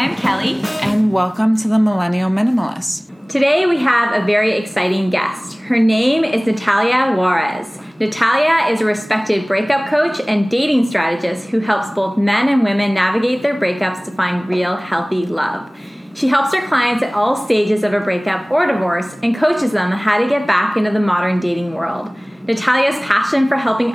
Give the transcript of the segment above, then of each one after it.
I'm Kelly. And welcome to the Millennial Minimalist. Today we have a very exciting guest. Her name is Natalia Juarez. Natalia is a respected breakup coach and dating strategist who helps both men and women navigate their breakups to find real, healthy love. She helps her clients at all stages of a breakup or divorce and coaches them how to get back into the modern dating world. Natalia's passion for helping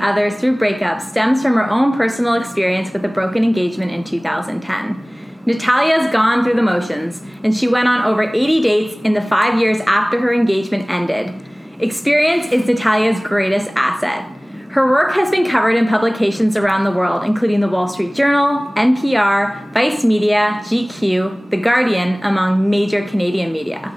others through breakups stems from her own personal experience with a broken engagement in 2010. Natalia's gone through the motions, and she went on over 80 dates in the five years after her engagement ended. Experience is Natalia's greatest asset. Her work has been covered in publications around the world, including the Wall Street Journal, NPR, Vice Media, GQ, The Guardian, among major Canadian media.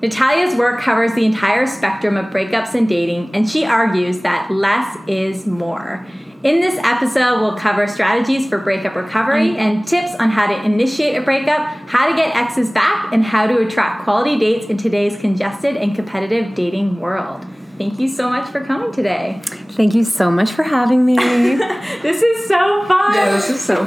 Natalia's work covers the entire spectrum of breakups and dating, and she argues that less is more. In this episode, we'll cover strategies for breakup recovery mm. and tips on how to initiate a breakup, how to get exes back, and how to attract quality dates in today's congested and competitive dating world. Thank you so much for coming today. Thank you so much for having me. this is so fun. Yeah, this is so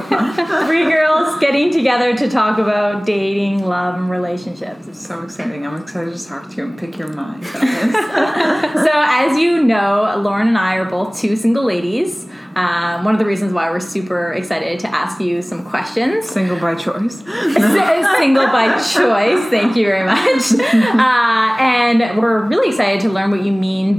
fun. Three girls getting together to talk about dating, love, and relationships. It's so exciting. I'm excited to talk to you and pick your mind so, as you know, Lauren and I are both two single ladies. Um, one of the reasons why we're super excited to ask you some questions. Single by choice. Single by choice. Thank you very much. Uh, and we're really excited to learn what you mean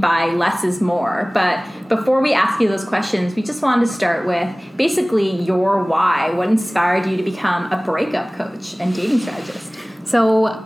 by less is more. But before we ask you those questions, we just wanted to start with basically your why. What inspired you to become a breakup coach and dating strategist? So,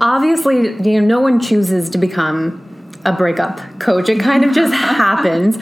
obviously, you know, no one chooses to become a breakup coach. It kind of just happens.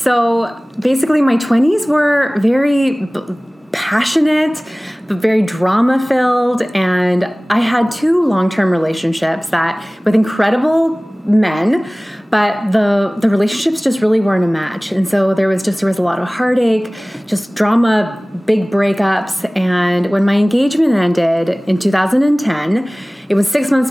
So basically, my 20s were very b- passionate, but very drama filled. And I had two long term relationships that with incredible men but the the relationships just really weren't a match and so there was just there was a lot of heartache just drama big breakups and when my engagement ended in 2010 it was six months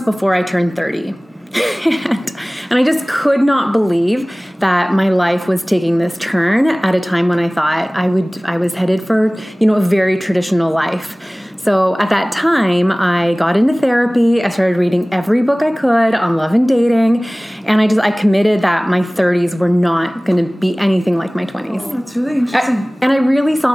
before i turned 30 and, and I just could not believe that my life was taking this turn at a time when I thought I would I was headed for, you know, a very traditional life. So at that time, I got into therapy. I started reading every book I could on love and dating, and I just I committed that my 30s were not going to be anything like my 20s. Oh, that's really interesting. I, and I really saw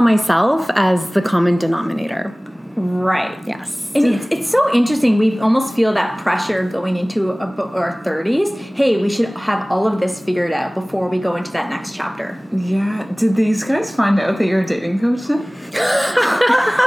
myself as the common denominator. Right. Yes. And it's, it's so interesting. We almost feel that pressure going into a, our 30s. Hey, we should have all of this figured out before we go into that next chapter. Yeah. Did these guys find out that you're a dating coach then?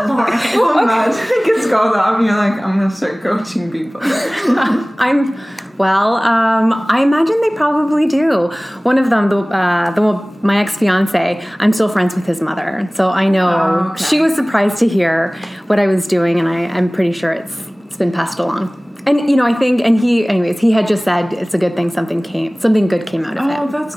well, imagine it gets called up and you're like, I'm going to start coaching people. I'm well, um, I imagine they probably do. One of them, the, uh, the my ex fiance, I'm still friends with his mother, so I know oh, okay. she was surprised to hear what I was doing, and I, I'm pretty sure it's it's been passed along. And you know, I think, and he, anyways, he had just said it's a good thing something came, something good came out of oh, it. Oh, that's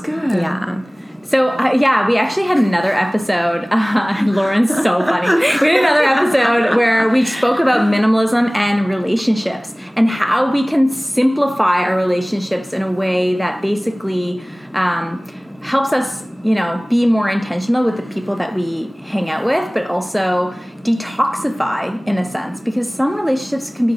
good. Yeah. So uh, yeah, we actually had another episode. Uh, Lauren's so funny. We had another episode where we spoke about minimalism and relationships and how we can simplify our relationships in a way that basically um, helps us, you know, be more intentional with the people that we hang out with, but also detoxify in a sense because some relationships can be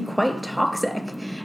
quite toxic,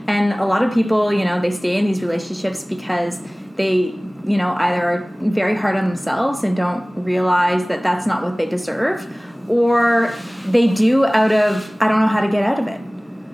and a lot of people, you know, they stay in these relationships because they you know either are very hard on themselves and don't realize that that's not what they deserve or they do out of i don't know how to get out of it.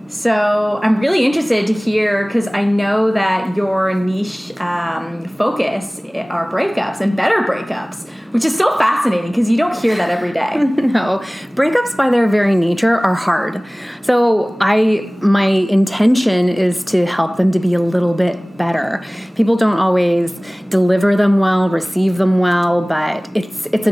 So i'm really interested to hear because i know that your niche um, focus are breakups and better breakups which is so fascinating because you don't hear that every day. no, breakups by their very nature are hard. So I, my intention is to help them to be a little bit better. People don't always deliver them well, receive them well, but it's it's a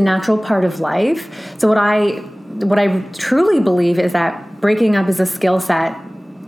natural part of life. So what I what I truly believe is that breaking up is a skill set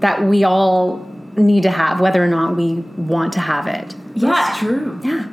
that we all need to have, whether or not we want to have it. Yeah, That's true. Yeah.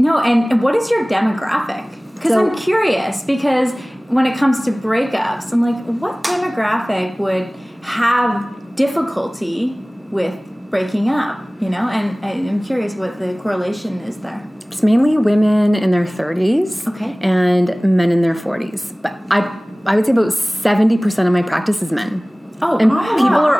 No, and, and what is your demographic? Because so, I'm curious, because when it comes to breakups, I'm like, what demographic would have difficulty with breaking up? You know, and I'm curious what the correlation is there. it's mainly women in their 30s Okay. and men in their 40s. But I I would say about 70% of my practice is men. Oh, And wow. people are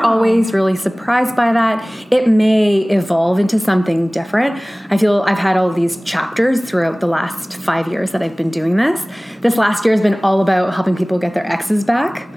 always really surprised by that. It may evolve into something different. I feel I've had all these chapters throughout the last five years that I've been doing this. This last year has been all about helping people get their exes back.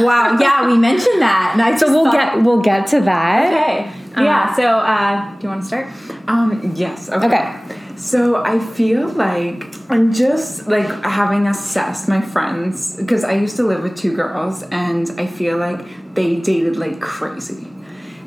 Wow. Yeah, we mentioned that. And I So we'll thought- get we'll get to that. Okay. yeah. So, uh, do you want to start? Um, yes. Okay. Okay. So I feel like I'm just like having assessed my friends because I used to live with two girls and I feel like they dated like crazy.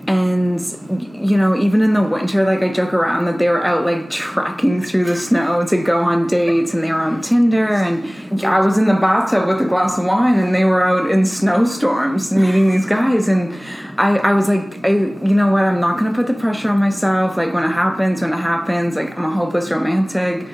And you know, even in the winter, like I joke around that they were out like trekking through the snow to go on dates and they were on Tinder and I was in the bathtub with a glass of wine and they were out in snowstorms meeting these guys and I, I was like, I, you know what? I'm not gonna put the pressure on myself. Like when it happens, when it happens. Like I'm a hopeless romantic,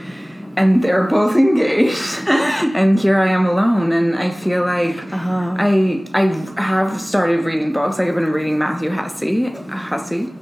and they're both engaged, and here I am alone. And I feel like I I have started reading books. Like I've been reading Matthew Hussey, Hussey,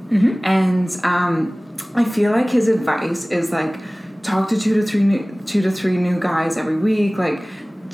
and um, I feel like his advice is like talk to two to three new, two to three new guys every week. Like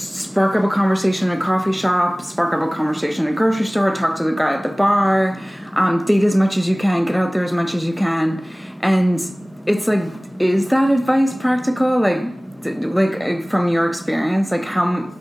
spark up a conversation in a coffee shop, spark up a conversation in a grocery store, talk to the guy at the bar, um, date as much as you can, get out there as much as you can, and it's like, is that advice practical? Like, like uh, from your experience, like how,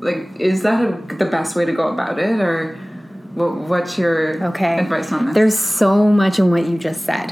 like is that a, the best way to go about it, or what's your Okay. advice on this? There's so much in what you just said.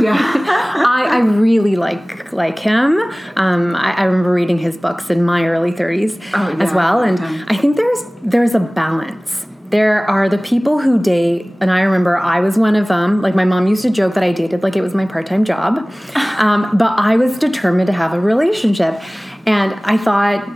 yeah, I, I really like like him. Um, I, I remember reading his books in my early 30s Oh, as well, and time. I think there's there's a balance. There are the people who date, and I remember I was one of them. Like my mom used to joke that I dated like it was my part time job, um, but I was determined to have a relationship, and I thought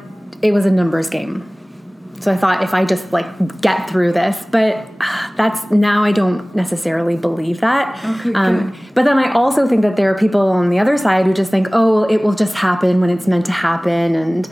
it was a numbers game. So I thought if I just like get through this, but ah, that's now I don't necessarily believe that. Okay, Um, but then I also think that there are people on the other side who just think, oh, well, it will just happen when it's meant to happen, and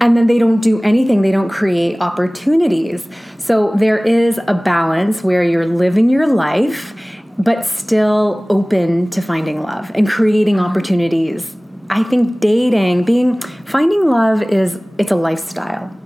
and then they don't do anything. They don't create opportunities. So there is a balance where you're living your life, but still open to finding love and creating opportunities. I think dating, being finding love is it's a lifestyle.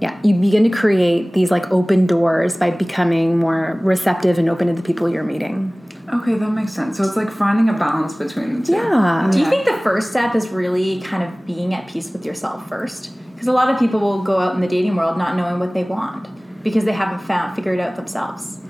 Yeah, you begin to create these like open doors by becoming more receptive and open to the people you're meeting. okay, that makes sense. So it's like finding a balance between the two. Yeah. Do you think the first step is really kind of being at peace with yourself first? Because a lot of people will go out in the dating world not knowing what they want because they haven't found figured it out themselves.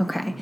Okay.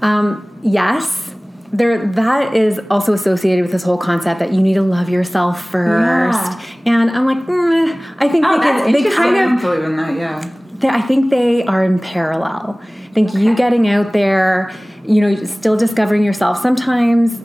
Um, yes. There, that is also associated with this whole concept that you need to love yourself first, Yeah. and I'm like, mm, I think Oh, they, that's can, they. I kind don't of believe in that. Yeah. they, I think they are in parallel. I think you getting out there, you know, still discovering yourself. Sometimes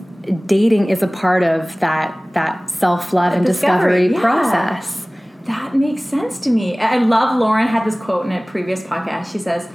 dating is a part of that that self love and discovery, discovery yeah. process. That makes sense to me. I love Lauren had this quote in a previous podcast. She says,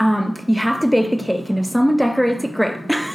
um, "You have to bake the cake, and if someone decorates it, great."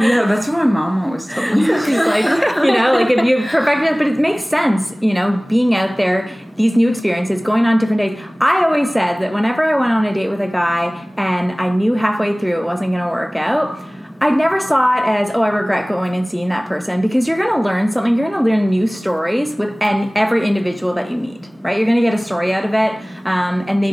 Yeah, that's what my mom always told me. She's like, you know, like if you perfect it, but it makes sense, you know, being out there, these new experiences, going on different dates. I always said that whenever I went on a date with a guy and I knew halfway through it wasn't going to work out, I never saw it as, oh, I regret going and seeing that person because you're going to learn something. You're going to learn new stories with and every individual that you meet, right? You're going to get a story out of it, um, and they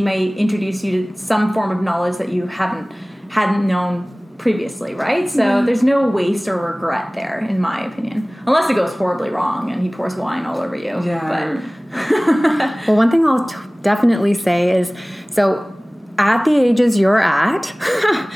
may introduce you to some form of knowledge that you haven't hadn't known previously, right? So there's no waste or regret there, in my opinion, unless it goes horribly wrong and he pours wine all over you. Yeah. Well, one thing I'll t- definitely say is so at the ages you're at,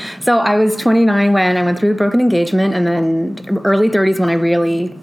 so I was 29 when I went through the broken engagement, and then early 30s when I really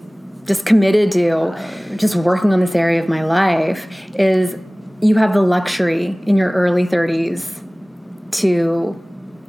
just committed to just working on this area of my life, is you have the luxury in your early 30s to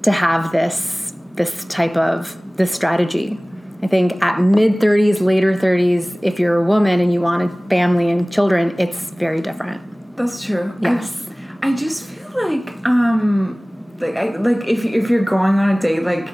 to have this this type of this strategy. I think at mid 30s, later 30s, if you're a woman and you want a family and children, it's very different. That's true. Yes. I, I just like um like I like if if you're going on a date like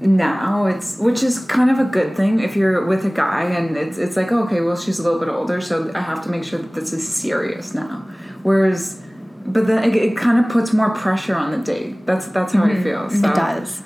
now it's which is kind of a good thing if you're with a guy and it's it's like okay well she's a little bit older so I have to make sure that this is serious now. Whereas but then it, it kind of puts more pressure on the date. That's that's how I feel so. It does.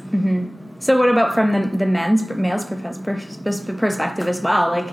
So what about from the, the men's male's perspective as well? Like,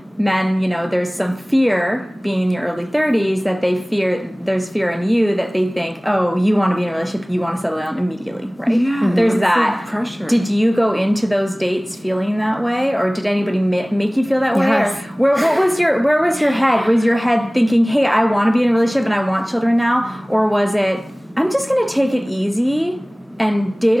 men, you know, there's some fear being in your early 30s that they fear, there's fear in you that they think, oh, you want to be in a relationship, you want to settle down immediately, right? Yeah, There's that. pressure. Did you go into those dates feeling that way, or did anybody ma- make you feel that way? Yes. Or where, what was your, where was your head? Was your head thinking, hey, I want to be in a relationship and I want children now? Or was it, I'm just going to take it easy and date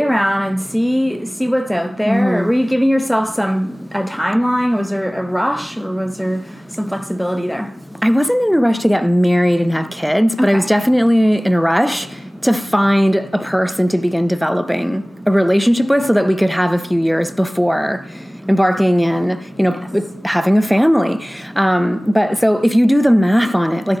around and see see what's out there. Or were you giving yourself some a timeline? Was there a rush or was there some flexibility there? I wasn't in a rush to get married and have kids, but I was definitely in a rush to find a person to begin developing a relationship with so that we could have a few years before embarking in, you know, Yes. having a family. Um, but so if you do the math on it, like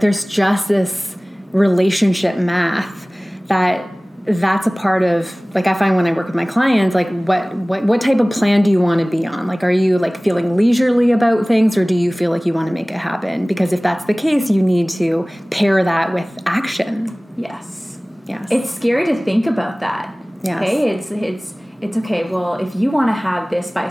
there's just this relationship math that that's a part of like i find when i work with my clients like what what, what type of plan do you want to be on? Like are you like feeling leisurely about things or do you feel like you want to make it happen? Because if that's the case you need to pair that with action. Yes. Yes. It's scary to think about that. Yes. okay it's it's it's okay well if you want to have this by a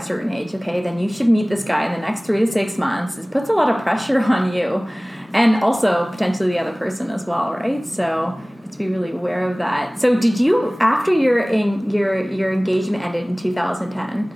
certain age okay then you should meet this guy in the next three to six months. It puts a lot of pressure on you and also potentially the other person as well right? So to be really aware of that. So did you after your in your your engagement ended in 2010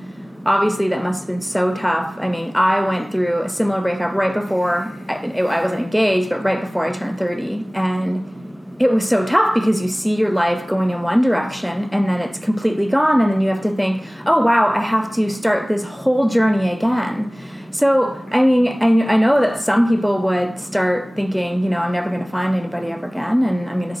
obviously that must have been so tough. I mean i went through a similar breakup right before i, I wasn't engaged but right before i turned 30 and it was so tough because you see your life going in one direction and then it's completely gone. And then you have to think oh wow i have to start this whole journey again so i mean i, I know that some people would start thinking you know i'm never going to find anybody ever again and i'm going to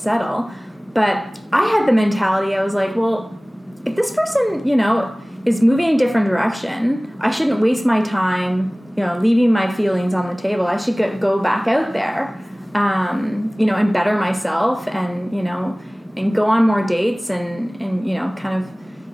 settle. But i had the mentality i was like well if this person you know is moving in a different direction i shouldn't waste my time you know leaving my feelings on the table. I should go, back out there um, you know, and better myself and, you know, and go on more dates and, and, you know, kind of,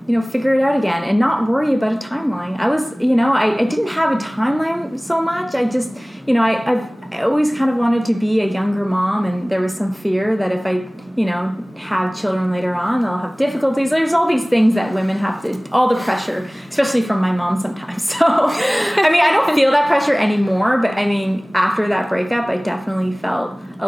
you know, figure it out again and not worry about a timeline. I was, you know, I, I didn't have a timeline so much. I just, you know, I, I've, I always kind of wanted to be a younger mom and there was some fear that if I, you know, have children later on, they'll have difficulties. There's all these things that women have to, all the pressure, especially from my mom sometimes. So, I mean, I don't feel that pressure anymore, but I mean, after that breakup, I definitely felt a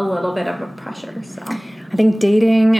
little bit of a pressure. So, I think dating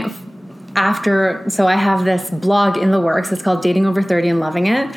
after so I have this blog in the works. It's called Dating Over 30 and Loving It.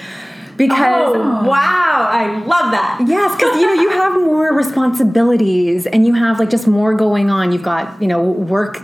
Because Oh, wow, I love that. Yes, because you know you have more responsibilities and you have like just more going on. You've got you know work,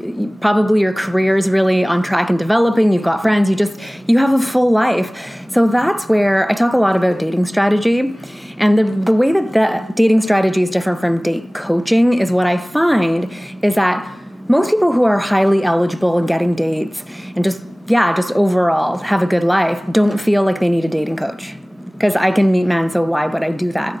probably your career is really on track and developing. You've got friends. You just you have a full life. So that's where I talk a lot about dating strategy, and the the way that that dating strategy is different from date coaching is what I find is that most people who are highly eligible and getting dates and just yeah just overall have a good life don't feel like they need a dating coach because I can meet men, so why would I do that?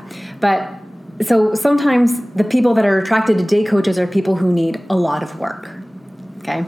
But so sometimes the people that are attracted to date coaches are people who need a lot of work. Okay.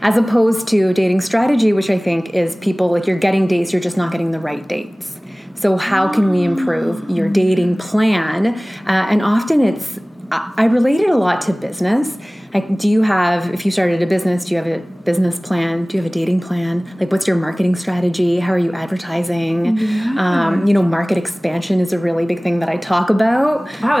As opposed to dating strategy, which I think is people like you're getting dates, you're just not getting the right dates. So, how can we improve your dating plan? Uh, and often it's, I I relate it a lot to business. Like, do you have, if you started a business, do you have a business plan? Do you have a dating plan? Like, what's your marketing strategy? How are you advertising? Um, you know, market expansion is a really big thing that I talk about. Wow,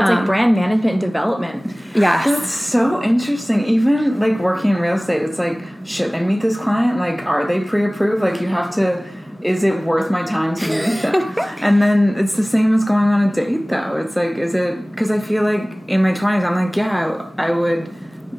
it's Um, like brand management and development. Yes. That's so interesting. Even like working in real estate, it's like, should I meet this client? Like, are they pre-approved? Like, you have to. Is it worth my time to meet them? and then it's the same as going on a date, though. It's like, is it? Because I feel like in my twenties, I'm like, yeah, I, I would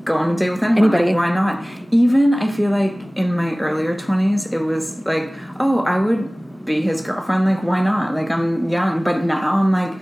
go on a date with anyone. Anybody. Like, why not? Even I feel like in my earlier twenties, it was like, oh, I would be his girlfriend. Like, why not? Like, I'm young, but now I'm like,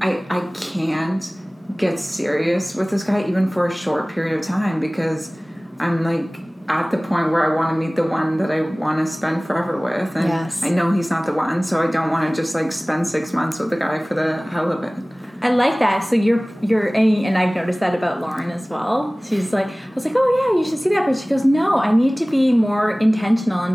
I I can't get serious with this guy even for a short period of time because I'm like at the point where I want to meet the one that I want to spend forever with and Yes. I know he's not the one so I don't want to just like spend 6 months with the guy for the hell of it. I like that. So you're you're and and I've noticed that about Lauren as well. She's like, I was like, oh yeah, you should see that. But she goes, no, I need to be more intentional and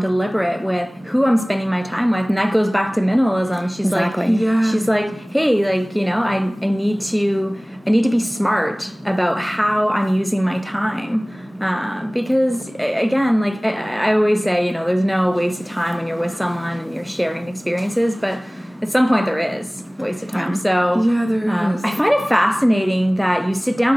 deliberate with who I'm spending my time with, and that goes back to minimalism. She's Exactly. like, Yeah. she's like, hey, like you know, I I need to I need to be smart about how I'm using my time. Uh, because again, like I, I always say, you know, there's no waste of time when you're with someone and you're sharing experiences, but at some point there is waste of time. So Yeah, there um, is. I find it fascinating that you sit down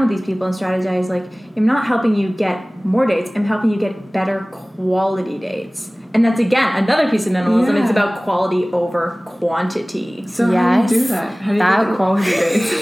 with these people and strategize. Like, I'm not helping you get more dates. I'm helping you get better quality dates. And that's again another piece of minimalism. It's about quality over quantity. So how do you do that? How do you That- get the quality dates?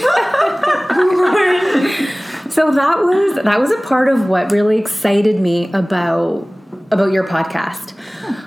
So that was that was a part of what really excited me about about your podcast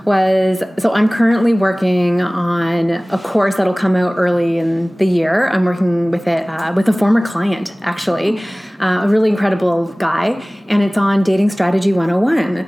was so I'm currently working on a course that'll come out early in the year. I'm working with it uh, with a former client actually, uh, a really incredible guy, and it's on dating strategy 101.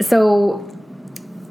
So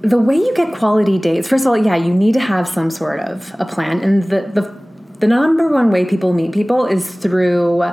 the way you get quality dates, first of all, yeah, you need to have some sort of a plan, and the the the number one way people meet people is through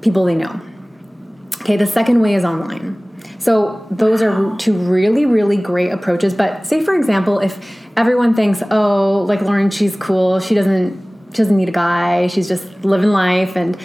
people they know. Okay, the second way is online. So those are two really, really great approaches. But say for example, if everyone thinks, oh, like Lauren, she's cool, she doesn't she doesn't need a guy, she's just living life, and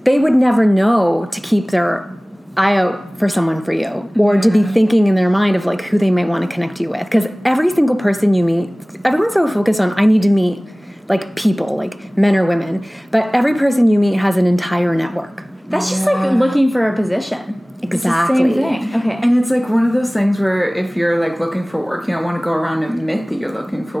they would never know to keep their eye out for someone for you or to be thinking in their mind of like who they might want to connect you with. Because every single person you meet everyone's so focused on i need to meet like people like men or women. But every person you meet has an entire network. That's just like looking for a position. It's the Exactly. same thing. Okay. And it's like one of those things where if you're like looking for work, you don't want to go around and admit that you're looking for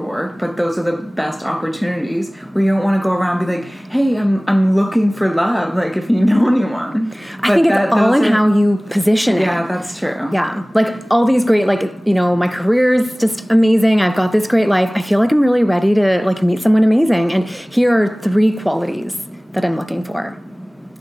work, but those are the best opportunities where you don't want to go around and be like, "Hey, I'm I'm looking for love." Like if you know anyone, i think But it's all in are- how you position it Yeah, that's true. yeah like all these great like you know my career is just amazing i've got this great life i feel like i'm really ready to like meet someone amazing and here are three qualities that i'm looking for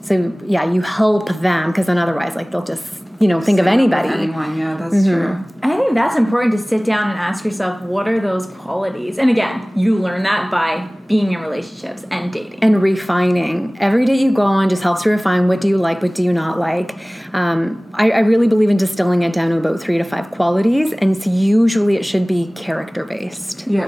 so yeah you help them because then otherwise like they'll just you know think of Say no with anybody Mm-hmm. Anyone, yeah, that's true. I think that's important to sit down and ask yourself what are those qualities? And again, you learn that by being in relationships and dating. and refining every day you go on just helps to refine what do you like what do you not like um, I, I really believe in distilling it down to about three to five qualities and it's usually it should be character based Yeah,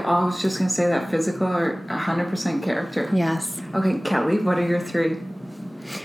I was just gonna say that physical or 100% character. yes Okay, Kelly, what are your three?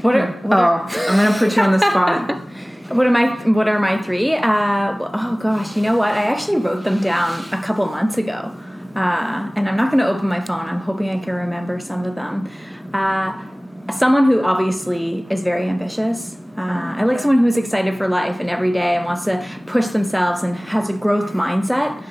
What are what, are, oh I'm gonna put you on the spot. what are my what are my three? Uh, oh gosh, you know what? I actually wrote them down a couple months ago, uh, and I'm not to open my phone. I'm hoping I can remember some of them. Uh, someone who obviously is very ambitious. Uh, I like someone who's excited for life and every day and wants to push themselves and has a growth mindset,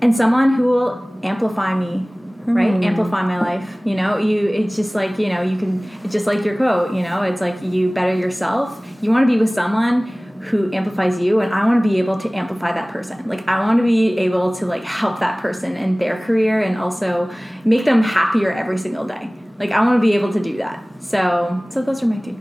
and someone who will amplify me right? Hmm. Amplify my life you know? You it's just like you know you can it's just like your quote you know? It's like you better yourself. You want to be with someone who amplifies you and i want to be able to amplify that person. Like i want to be able to like help that person in their career and also make them happier every single day. Like i want to be able to do that. So so those are my two.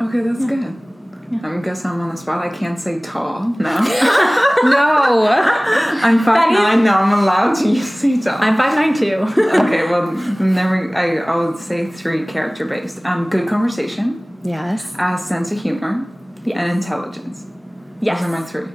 Okay, that's good. I guess I'm on the spot. I can't say tall. No, no I'm five nine. No, I'm allowed to say tall. i'm 592 okay, well, never. I I would say three character based. Um, good conversation, yes A sense of humor, Yes. and intelligence. yes Those are my three.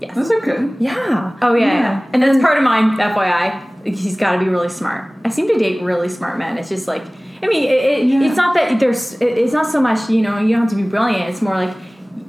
yes Those are good. yeah Oh yeah, Yeah. yeah. and that's part of mine. FYI, he's got to be really smart. I seem to date really smart men. It's just like, I mean, it, it, Yeah. it's not that there's. it- It's not so much you know you don't have to be brilliant. It's more like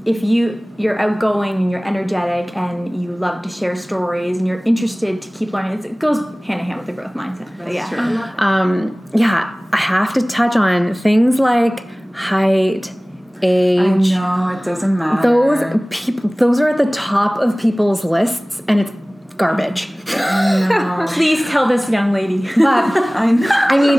if you you're outgoing and you're energetic and you love to share stories and you're interested to keep learning. It's, it goes hand in hand with the growth mindset. But yeah, True. um yeah i have to touch on things like height I age know it doesn't matter. those people those are at the top of people's lists and it's garbage No. please tell this young lady. but I know. Um, i mean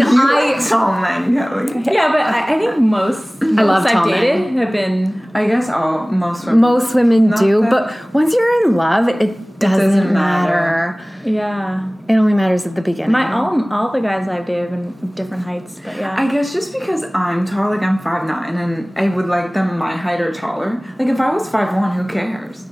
You i like tall men, Kelly. yeah, but I, I think most, most love I've tall dated men. have been I guess all most women. most women do that- but once you're in love it doesn't, doesn't matter. matter. yeah. it only matters at the beginning My all all the guys I've dated have been different heights, but yeah. I guess just because I'm tall, like I'm five nine, and I would like them my height or taller. Like if I was five one, who cares?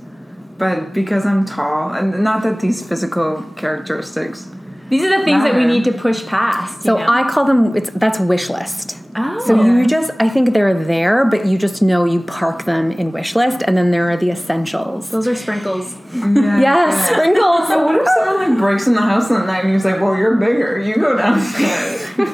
But because I'm tall, and not that these physical characteristics. These are the things that we need to push past. so know? i call them it's that's wish list oh. So you just, I think they're there, but you just know you park them in wish list, and then there are the essentials. those are sprinkles. Yeah, Yes, sprinkles. So what if someone like breaks in the house at night and he's like, "Well, you're bigger. You go downstairs."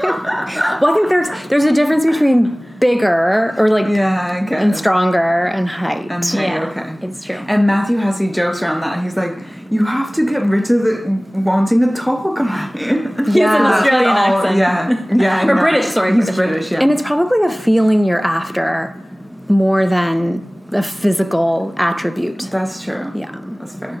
Well, I think there's there's a difference between bigger or like yeah, I guess. and stronger and height. And height, yeah, okay. it's true. And Matthew Hussey jokes around that. He's like, you have to get rid of the wanting a tall guy. He has an Yeah. Australian Oh, accent. Yeah, yeah. I Or know. British, sorry, He's British. British. yeah. And it's probably a feeling you're after more than a physical attribute. That's true. Yeah. That's fair.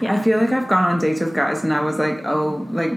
Yeah. I feel like I've gone on dates with guys and I was like, oh, like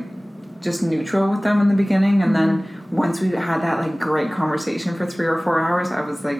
just neutral with them in the beginning, and then Mm-hmm. Once we had that like great conversation for three or four hours, I was like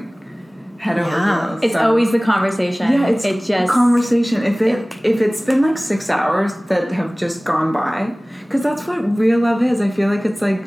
head over Yeah. heels. It's So- always the conversation. yeah, it's it just conversation. If it if it's been like six hours that have just gone by, because that's what real love is. I feel like it's like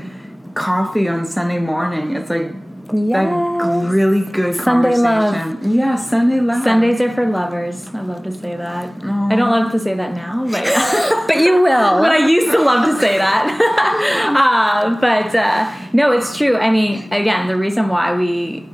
coffee on Sunday morning. It's like Yes. that really good Sunday love. conversation. Yeah, Sunday love. Sundays are for lovers. I love to say that. I don't love to say that now, but But you will. but I used to love to say that. uh, but uh, no, it's true. I mean, again, the reason why we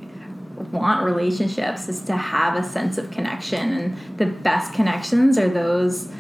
want relationships is to have a sense of connection, and the best connections are those.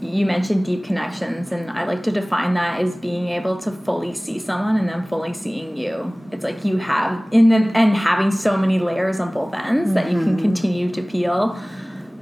You mentioned deep connections, and I like to define that as being able to fully see someone and then fully seeing you. It's like you have in the and having so many layers on both ends that you can mm-hmm. continue to peel.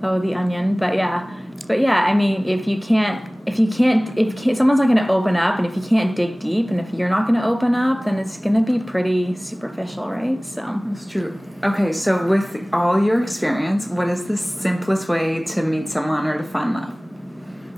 Oh, the onion, but yeah, but yeah. I mean, if you can't, if you can't, if can't, someone's not going to open up, and if you can't dig deep, and if you're not going to open up, then it's going to be pretty superficial, right? So. That's true. Okay, so with all your experience, what is the simplest way to meet someone or to find love?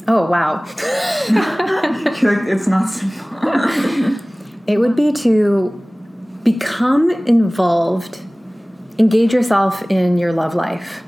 Oh, wow. Like, it's not simple. It would be to become involved, engage yourself in your love life.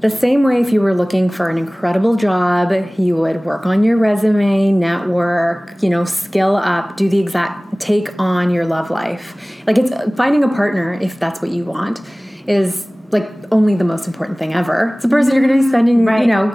The same way, if you were looking for an incredible job, you would work on your resume, network, you know, skill up, do the exact take on your love life. Like it's finding a partner, if that's what you want, is like only the most important thing ever. It's a person you're going to be spending, Right. you know,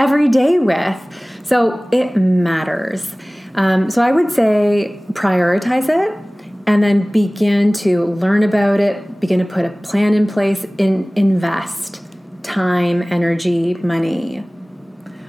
every day with. So it matters. Um, so I would say prioritize it and then begin to learn about it, begin to put a plan in place, in, invest time, energy, money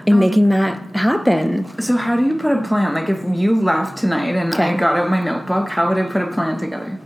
in making that happen. so how do you put a plan? Like if you left tonight and I got out my notebook, how would I put a plan together?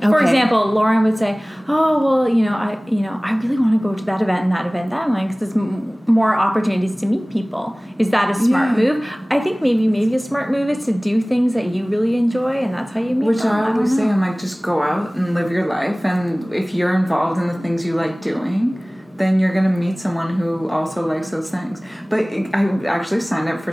For example, Lauren would say, "Oh, well, you know, I, you know, I really want to go to that event and that event, that one, because there's m- more opportunities to meet people." Is that a smart Yeah. move? I think maybe maybe a smart move is to do things that you really enjoy, and that's how you meet. People. Which them. I always say. I'm like, just go out and live your life. And if you're involved in the things you like doing, then you're gonna meet someone who also likes those things. But I actually signed up for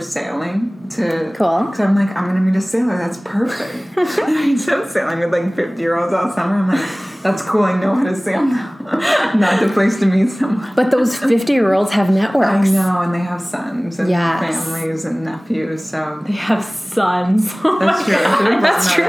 sailing to Cool. because I'm like, I'm gonna meet a sailor. That's perfect. I up sailing with like 50 year olds all summer. I'm like, that's cool. I know how to sail now. Not the place to meet someone. But those 50 year olds have networks. I know, and they have sons and Yes. families and nephews, so they have sons. that's true. That's that true.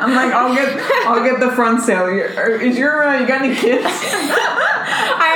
I'm like, I'll get, I'll get the front sail. Is your, uh, you got any kids?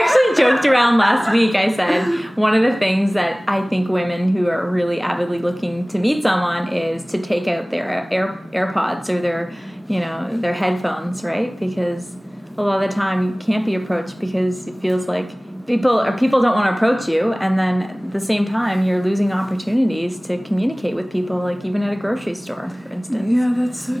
I actually joked around last week. I said one of the things that I think women who are really avidly looking to meet someone is to take out their Air, AirPods or their, you know, their headphones, right? Because a lot of the time you can't be approached because it feels like people or people don't want to approach you, and then at the same time you're losing opportunities to communicate with people, like even at a grocery store, for instance. Yeah, that's so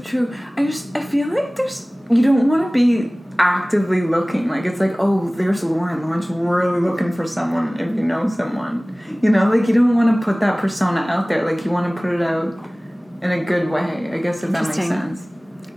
true. I just, I feel like there's, you don't want to be actively looking. Like, it's like, oh, there's Lauren. Lauren's really looking for someone if you know someone. You know, like, you don't want to put that persona out there. Like, you want to put it out in a good way, I guess, if that makes sense.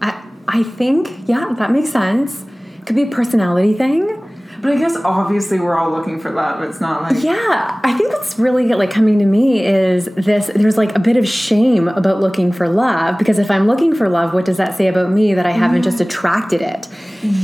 I, I think, yeah, that makes sense. Could be a personality thing. But I guess obviously we're all looking for love. It's not like, Yeah, I think what's really like coming to me is this there's like a bit of shame about looking for love because if I'm looking for love, what does that say about me that I haven't just attracted it?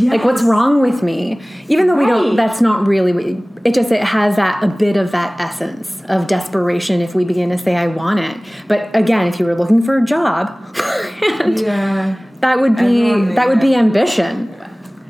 Like what's wrong with me? Even though we don't that's not really it just it has that a bit of that essence of desperation if we begin to say I want it. But again, if you were looking for a job, yeah. that would be that would be ambition.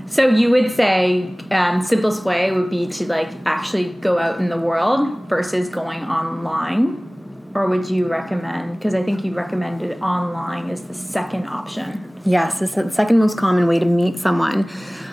So you would say um, simplest way would be to like actually go out in the world versus going online, or would you recommend? Because I think you recommended online as the second option. Yes, it's the second most common way to meet someone.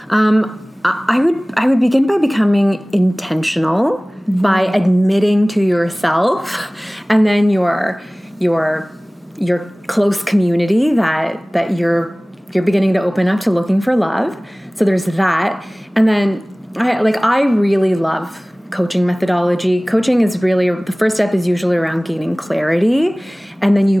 Um, I I would I would begin by becoming intentional by admitting to yourself and then your your your close community that that you're you're beginning to open up to looking for love. So there's that, and then I like I really love coaching methodology. Coaching is really the first step is usually around gaining clarity, and then you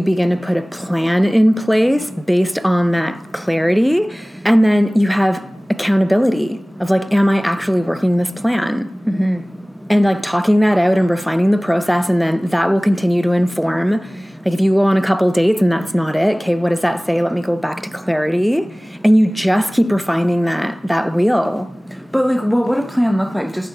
begin to put a plan in place based on that clarity, and then you have accountability of like, am I actually working this plan? Mm-hmm. And like talking that out and refining the process, and then that will continue to inform. Like if you go on a couple dates and that's not it, okay, what does that say? Let me go back to clarity, and you just keep refining that that wheel But like, what would a plan look like? Just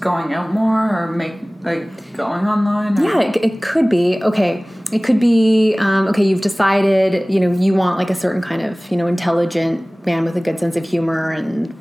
going out more, or make like going online? Or? Yeah, it, it could be. Okay. It could be, um, okay, you've decided, you know, you want like a certain kind of, you know, intelligent man with a good sense of humor and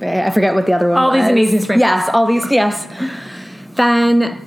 I I forget what the other one All these amazing sprinkles. Yes, all these, yes. Then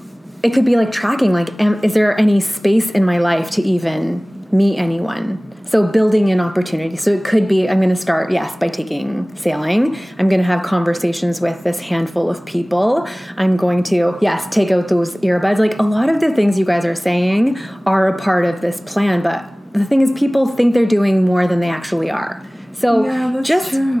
it could be like tracking, like, am, is there any space in my life to even meet anyone? So building in opportunity. So it could be I'm going to start yes by taking sailing. I'm going to have conversations with this handful of people. I'm going to yes take out those earbuds. Like a lot of the things you guys are saying are a part of this plan, but the thing is people think they're doing more than they actually are. So Yeah, just true.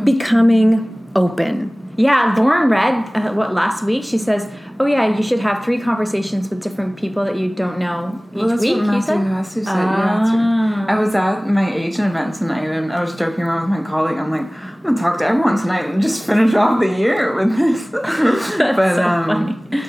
becoming open. Yeah, Lauren read uh, what last week. She says, "Oh yeah, you should have three conversations with different people that you don't know each Well, week." you said. Said. Yeah, Ah. I was at my agent event tonight, and I was joking around with my colleague. I'm like, I'm gonna talk to everyone tonight and just finish off the year with this. but so um, funny.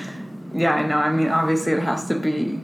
yeah, I know. I mean, obviously, it has to be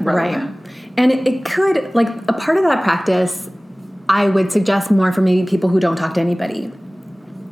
relevant. Right. And it, it could, like, a part of that practice, I would suggest more for maybe people who don't talk to anybody.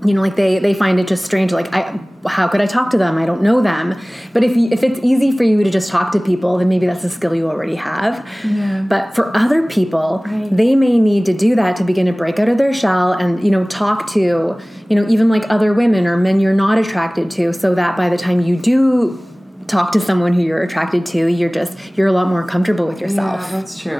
You know, like they they find it just strange. Like, I how could I talk to them? I don't know them. But if you, if it's easy for you to just talk to people, then maybe that's a skill you already have. Yeah. But for other people, Right. they may need to do that to begin to break out of their shell and you know talk to you know even like other women or men you're not attracted to, so that by the time you do talk to someone who you're attracted to, you're just you're a lot more comfortable with yourself. Yeah, that's true.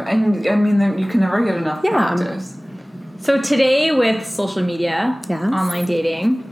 And I mean, you can never get enough Yeah. practice. So today, with social media, Yes. online dating,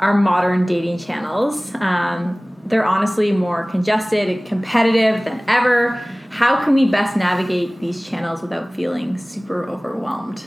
our modern dating channels, um, they're honestly more congested and competitive than ever. How can we best navigate these channels without feeling super overwhelmed?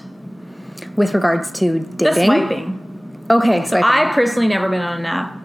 with regards to The dating. swiping. Okay, So swiping. I personally never been on an app.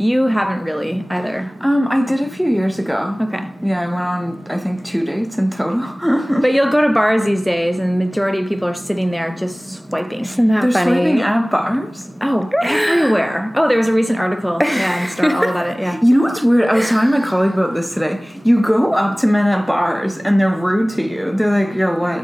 You haven't really either. Um, I did a few years ago. Okay. Yeah, I went on I think two dates in total. But you'll go to bars these days, and the majority of people are sitting there just swiping. Isn't that They're funny? swiping at bars. Oh, everywhere. Oh, there was a recent article. Yeah, in Star, all about it. Yeah. You know what's weird? I was talking to my colleague about this today. You go up to men at bars and they're rude to you. They're like, "Yo, what?"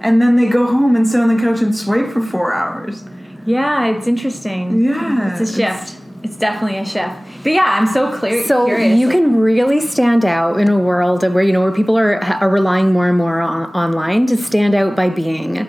And then they go home and sit on the couch and swipe for four hours. Yeah, it's interesting. Yeah, It's a shift. It's definitely a shift. But yeah, I'm so clear. So curious. you can really stand out in a world where you know where people are are relying more and more on online to stand out by being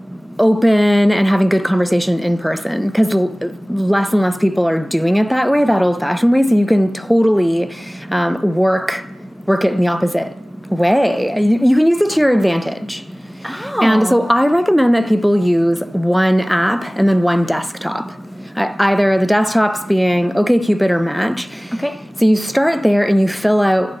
open and having good conversation in person because l- less and less people are doing it that way that old fashioned way so you can totally um, work work it in the opposite way you, you can use it to your advantage Oh. and so I recommend that people use one app and then one desktop. Either the desktops being OkCupid or Match. Okay. So you start there and you fill out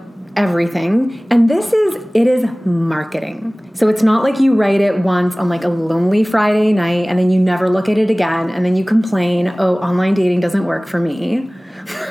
everything. And this is it is marketing. So it's not like you write it once on like a lonely Friday night and then you never look at it again and then you complain, "Oh, online dating doesn't work for me."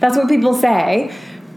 That's what people say.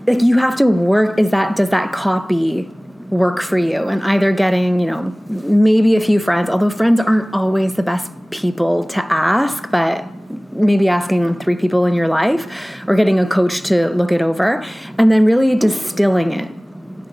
Like you have to work is that does that copy work for you and either getting, you know, maybe a few friends, although friends aren't always the best people to ask, but maybe asking three people in your life or getting a coach to look it over and then really distilling it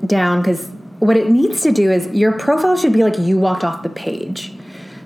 down because what it needs to do is your profile should be like you walked off the page.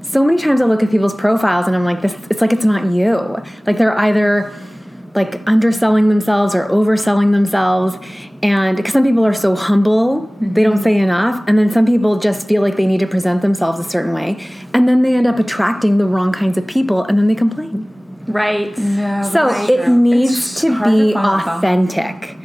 So many times i look at people's profiles and i'm like this it's like it's not you. Like they're either like underselling themselves or overselling themselves and because some people are so humble they don't say enough and then some people just feel like they need to present themselves a certain way and then they end up attracting the wrong kinds of people and then they complain Right. Yeah. so it true. needs It's to be find a balance. authentic.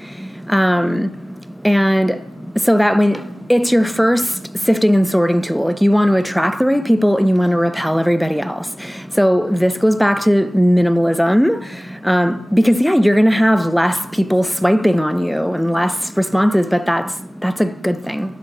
Um, and so that when it's your first sifting and sorting tool, like you want to attract the right people and you want to repel everybody else. So this goes back to minimalism. Um, because yeah, you're gonna have less people swiping on you and less responses, but that's that's a good thing.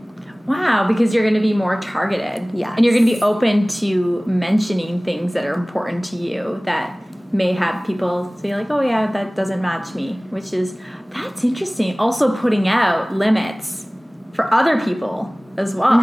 Wow, because you're going to be more targeted. Yeah. And you're going to be open to mentioning things that are important to you that may have people say like, "Oh yeah, that doesn't match me," which is that's interesting. Also, putting out limits for other people as well.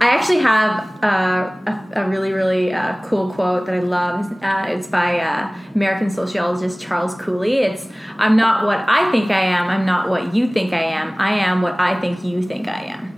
I actually have uh, a, a really really uh, cool quote that I love. Uh, it's by uh, American sociologist Charles Cooley. It's I'm not what I think I am. I'm not what you think I am. I am what I think you think I am.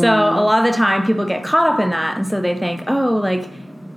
So a lot of the time people get caught up in that, and so they think, oh, like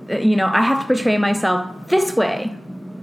uh, you know, I have to portray myself this way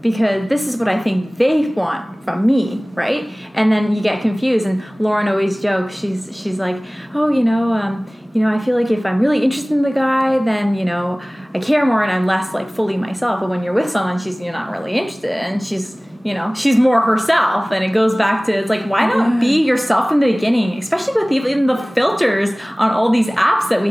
because this is what I think they want from me, right? And then you get confused. And Lauren always jokes. She's she's like, oh, you know, um, you know, I feel like if I'm really interested in the guy, then you know, I care more and I'm less like fully myself. But when you're with someone, she's you're not really interested, and she's you know she's more herself and it goes back to it's like why not be yourself in the beginning especially with even the filters on all these apps that we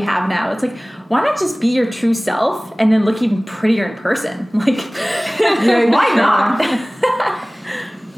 have now it's like why not just be your true self and then look even prettier in person like why not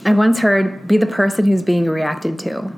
I once heard be the person who's being reacted to.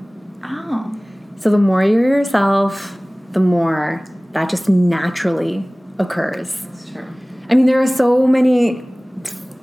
oh So the more you're yourself, the more that just naturally occurs. That's true. I mean, there are so many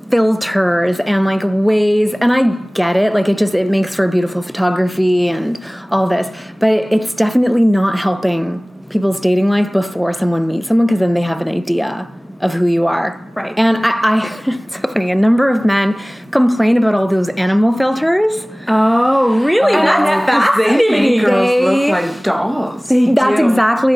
filters and like ways and I get it like it just it makes for beautiful photography and all this but it's definitely not helping people's dating life before someone meets someone because then they have an idea of who you are Right. and I, I it's so funny a number of men complain about all those animal filters oh really that's Because they make girls They- look like dolls. That's do. exactly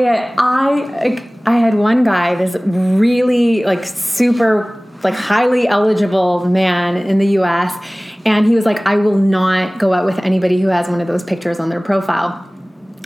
it. I I had one guy, this really like super like highly eligible man in the U.S. And he was like, I will not go out with anybody who has one of those pictures on their profile.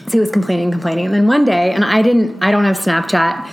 So he was complaining, complaining. And then one day, and I didn't, I don't have Snapchat.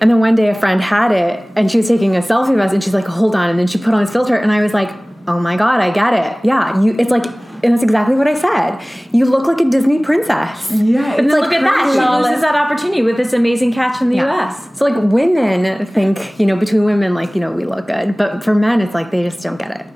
And then one day a friend had it and she was taking a selfie of us and she's like, hold on. And then she put on this filter and I was like, oh my God, I get it. Yeah, you, it's like, and that's exactly what I said. You look like a Disney princess. Yeah, and it's then like look at that she flawless. loses that opportunity with this amazing catch from the us So like women think, you know, between women, like, you know, we look good. But for men, it's like they just don't get it.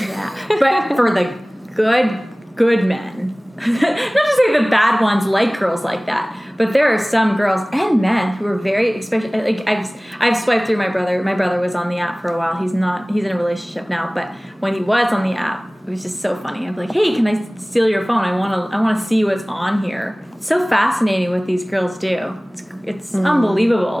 Yeah. but for the good, good men, not to say the bad ones like girls like that, but there are some girls and men who are very, especially like I've I've swiped through my brother. My brother was on the app for a while. He's not. He's in a relationship now, but when he was on the app, it was just so funny. I'm like, hey, can I steal your phone? I want to. I want to see what's on here. It's so fascinating what these girls do. It's it's mm. unbelievable.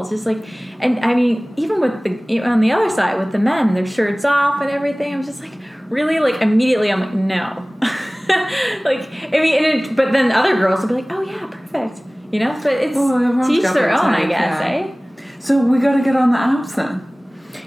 It's just like, and I mean, even with the on the other side with the men, their shirts off and everything. I'm just like, really, like immediately, I'm like, no. like, I mean, and it, but then other girls will be like, oh yeah, perfect. You know, but it's Well, everyone's teach got their their own, I guess, yeah. eh? So we got to get on the apps then.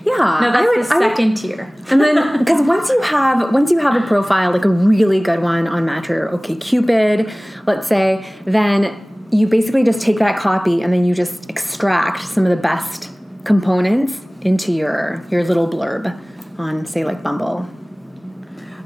Yeah. No, I that's would- the I would- second tier. and then because once you have once you have a profile like a really good one on Match or OK Cupid, let's say, then you basically just take that copy and then you just extract some of the best components into your your little blurb on say like Bumble.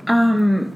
Um,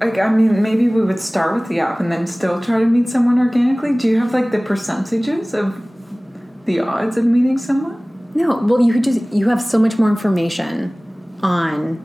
like I mean, maybe we would start with the app and then still try to meet someone organically. Do you have like the percentages of the odds of meeting someone? No, well you could just you have so much more information on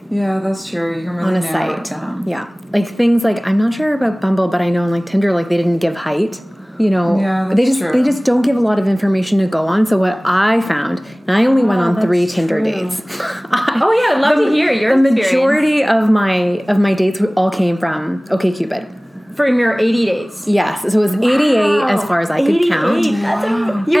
Yeah, that's true. You can really on a site. down. Yeah. Like things like I'm not sure about Bumble, but I know on like Tinder, like they didn't give height. You know, Yeah, they just true. they just don't give a lot of information to go on. So what I found, and I only went Oh, on that's three Tinder true. dates. Oh yeah, I'd love to hear your the experience. majority of my of my dates all came from OkCupid. from your 80 days. Yes, so it was 88 as far as I could count. A, you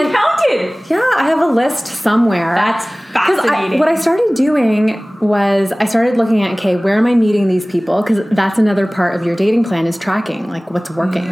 And- counted. Yeah, I have a list somewhere. That's 'Cause I, fascinating. what I started doing was I started looking at okay, where am I meeting these people? Because that's another part of your dating plan is tracking like what's working.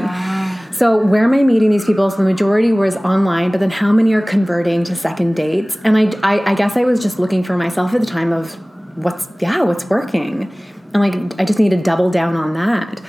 So where am I meeting these people? So the majority was online, but then how many are converting to second dates? And I, I, I guess I was just looking for myself at the time of what's yeah, what's working, and like I just need to double down on that.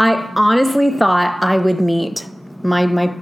I honestly thought I would meet my my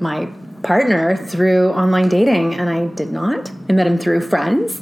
my partner through online dating, and I did not. I met him through friends.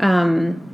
Um,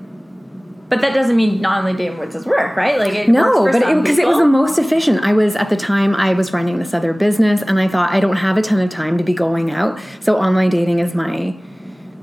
But that doesn't mean not only dating works does work, right? Like it no, works but because it, was the most efficient. I was at the time I was running this other business, and I thought I don't have a ton of time to be going out, so online dating is my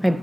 my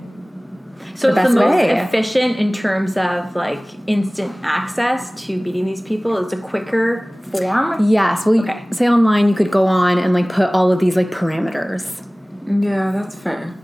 so the it's the best most way. efficient in terms of like instant access to meeting these people. It's a quicker form. yes. Well, Okay. say online you could go on and like put all of these like parameters. Yeah, that's fair.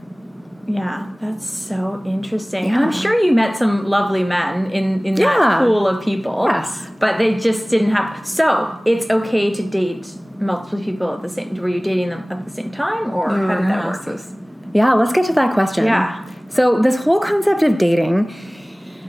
Yeah, that's so interesting. Yeah. And I'm sure you met some lovely men in in Yeah. that pool of people. Yes. But they just didn't have. So it's okay to date multiple people at the same. Were you dating them at the same time, or were how did that work? this. Yeah, let's get to that question. Yeah. So this whole concept of dating,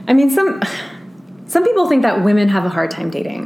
I mean, some some people think that women have a hard time dating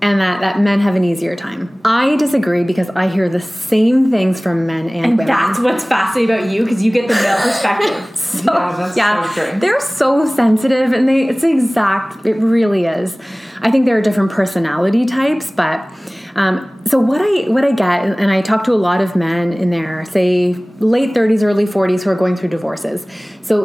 and that, that men have an easier time. I disagree because I hear the same things from men and, And women. that's what's fascinating about you because you get the male perspective. so, Yeah, that's yeah, so true. they're so sensitive and they it's exact it really is i think there are different personality types but um, so what i what i get and i talk to a lot of men in their say late 30s early 40s who are going through divorces so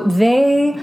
they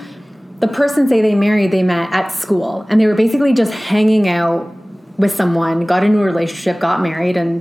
the person say they married they met at school and they were basically just hanging out with someone got into a relationship got married and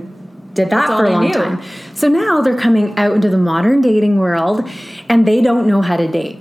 did that That's for a long knew. time so now they're coming out into the modern dating world and they don't know how to date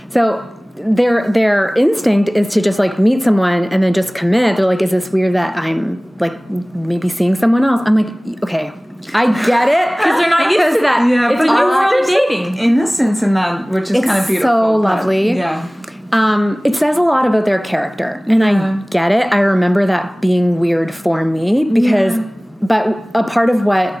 so their their instinct is to just like meet someone and then just commit. They're like, is this weird that I'm like maybe seeing someone else? I'm like, okay, I get it Because they're not used to that. Yeah, it's but a new you- world of there's, like, dating. innocence in that, which is It's kind of beautiful. so but- lovely. Yeah. Um, it says a lot about their character, and Yeah. I get it. I remember that being weird for me because, but a part of what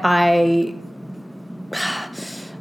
I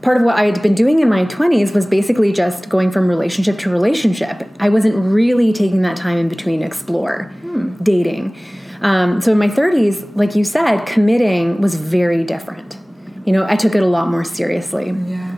part of what I had been doing in my 20s was basically just going from relationship to relationship. I wasn't really taking that time in between to explore dating. Um, so in my 30s, like you said, committing was very different. You know, I took it a lot more seriously. Yeah.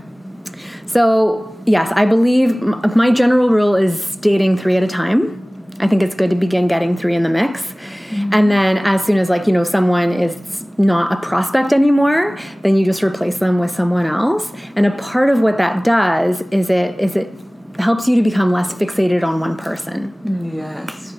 So, yes, I believe my general rule is dating three at a time. I think it's good to begin getting three in the mix. Mm-hmm. And then as soon as like, you know, someone is not a prospect anymore, then you just replace them with someone else. And a part of what that does is it is it helps you to become less fixated on one person. Yes.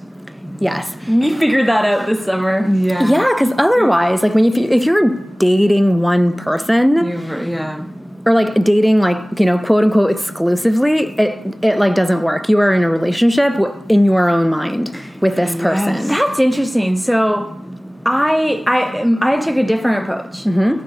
Yes. We figured that out this summer. Yeah. Yeah, cuz otherwise like when you if you're dating one person, You, yeah. Or like dating like you know quote unquote exclusively it it like doesn't work you are in a relationship w- in your own mind with this person Yes. That's interesting. So, I I I took a different approach. Mm-hmm.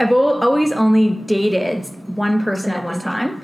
I've always only dated one person at one time,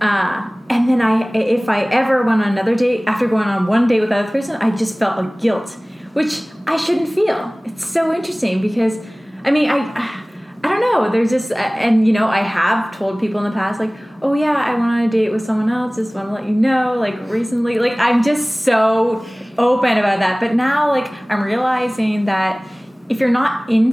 uh, and then I if I ever went on another date after going on one date with that other person, I just felt like guilt, which I shouldn't feel. It's so interesting because, I mean, I. I don't know. There's just, uh, and you know, I have told people in the past, like, oh yeah, I went on a date with someone else. Just want to let you know, like, recently, like, I'm just so open about that. But now, like, I'm realizing that if you're not in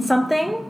something,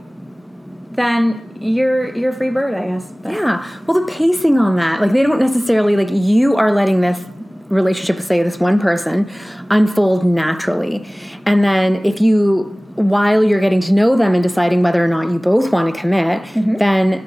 then you're you're a free bird, I guess. But- yeah well the pacing on that like they don't necessarily like you are letting this relationship with say this one person unfold naturally and then if you while you're getting to know them and deciding whether or not you both want to commit then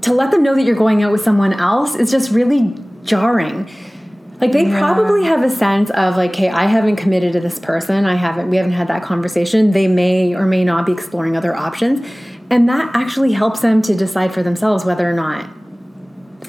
to let them know that you're going out with someone else is just really jarring. Like they Yeah. probably have a sense of like hey i haven't committed to this person. I haven't we haven't had that conversation. They may or may not be exploring other options. And that actually helps them to decide for themselves whether or not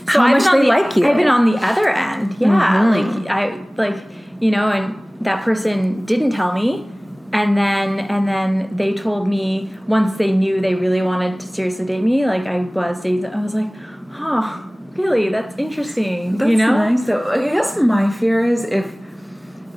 So how I've much they the- like you. Mm-hmm. I've been on the other end, yeah. Like I like you know, and that person didn't tell me, and then and then they told me once they knew they really wanted to seriously date me. Like I was dating, I was like, huh, really? That's interesting. That's you know? nice though. I guess my fear is if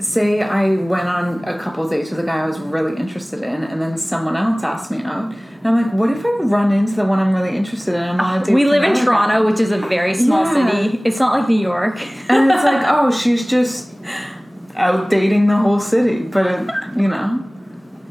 say I went on a couple dates with a guy I was really interested in and then someone else asked me out. And I'm like, what if I run into the one I'm really interested in I'm on a date We live in guy? Toronto, which is a very small Yeah. city. It's not like New York. And it's like, oh, she's just out dating the whole city. But it, you know.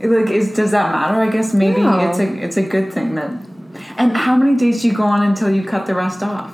Like is does that matter? I guess maybe No. it's a it's a good thing that and how many dates do you go on until you cut the rest off?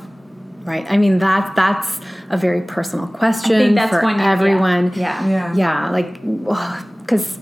right i mean that that's a very personal question I think that's for you, yeah. everyone Yeah. Yeah. yeah like because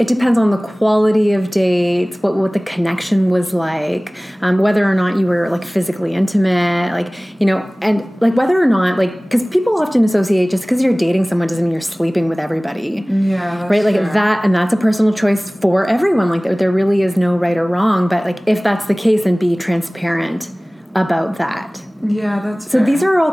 it depends on the quality of dates what what the connection was like um, whether or not you were like physically intimate like you know and like whether or not like because people often associate just because you're dating someone doesn't mean you're sleeping with everybody Yeah. right like that and that's a personal choice for everyone like there, there really is no right or wrong but like if that's the case then be transparent about that Yeah, that's so these are all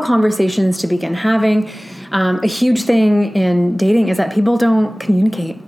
conversations to begin having. Um, a huge thing in dating is that people don't communicate.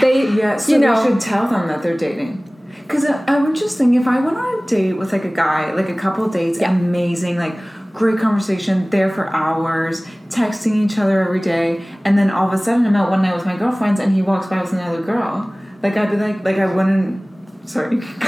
They, Yeah, so you know, they should tell them that they're dating. Because I, I would just think if I went on a date with like a guy, like a couple dates, Yeah. amazing, like great conversation, there for hours, texting each other every day, and then all of a sudden I'm out one night with my girlfriends and he walks by with another girl. Like I'd be like, like I wouldn't. Sorry.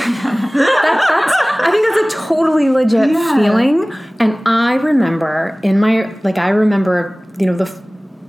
I think that's a totally legit Yeah. feeling. And I remember in my, like, I remember, you know, the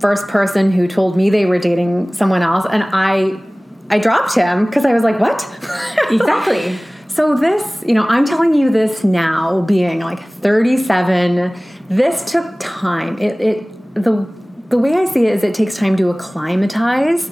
first person who told me they were dating someone else, and I, I dropped him because I was like, what? Exactly. so this, you know, I'm telling you this now, being like 37. This took time. It, it, the, the way I see it is, it takes time to acclimatize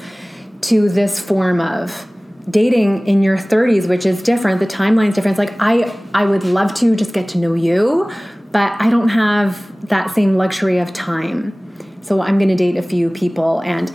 to this form of dating in your 30s which is different the timeline's different it's like i i would love to just get to know you but i don't have that same luxury of time so i'm going to date a few people and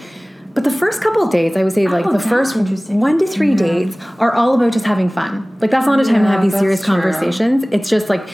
but the first couple of dates i would say like Oh, the first one to three dates are all about just having fun like that's not a time to have these serious true. conversations it's just like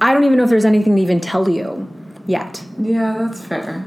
i don't even know if there's anything to even tell you yet yeah, that's fair.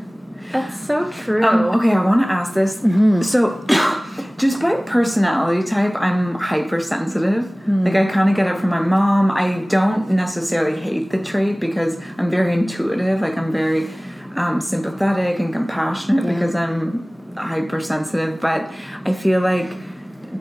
That's so true. Um, okay, I want to ask this. Mm-hmm. So, just by personality type, I'm hypersensitive. Hmm. Like, I kind of get it from my mom. I don't necessarily hate the trait because I'm very intuitive. Like, I'm very um, sympathetic and compassionate because I'm hypersensitive. But I feel like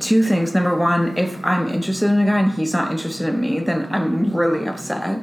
two things. Number one, if I'm interested in a guy and he's not interested in me, then I'm really upset.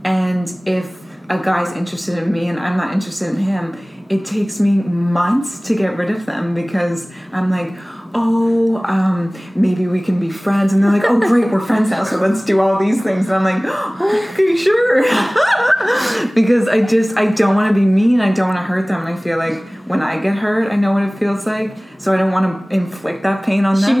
And if a guy's interested in me and I'm not interested in him, it takes me months to get rid of them because I'm like, oh, um, maybe we can be friends. And they're like, oh, great, we're friends now, so let's do all these things. And I'm like, okay, sure. because I just, I don't want to be mean. I don't want to hurt them. And I feel like when I get hurt, I know what it feels like. So I don't want to inflict that pain on them. she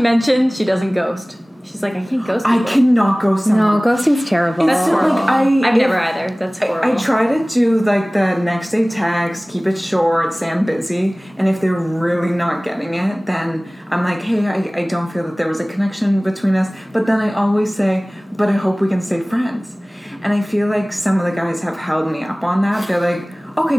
mentioned she doesn't ghost. She's like, I can't ghost. I cannot go somewhere. no ghosting's terrible It's so, like, I, I've if- never either. That's horrible. I try to do like the next day text, keep it short, say I'm busy, and if they're really not getting it, then I'm like, hey, I, I don't feel that there was a connection between us. But then I always say, but I hope we can stay friends. And I feel like some of the guys have held me up on that. They're like, okay,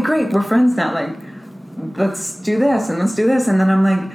great, we're friends now. Like, let's do this and let's do this. And then I'm like,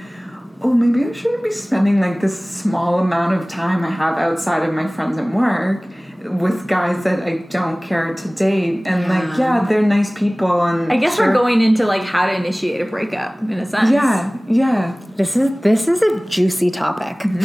oh, maybe I shouldn't be spending like this small amount of time I have outside of my friends and work with guys that I don't care to date. And like, yeah, they're nice people. And I guess sure- we're going into like how to initiate a breakup in a sense. Yeah, yeah. this is this is a juicy topic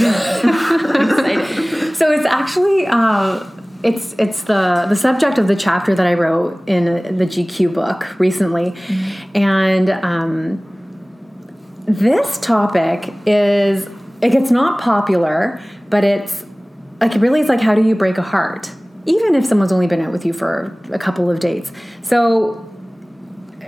So it's actually uh, it's it's the the subject of the chapter that I wrote in the GQ book recently, and um, this topic is like it's not popular, but it's like really it's like how do you break a heart, even if someone's only been out with you for a couple of dates. So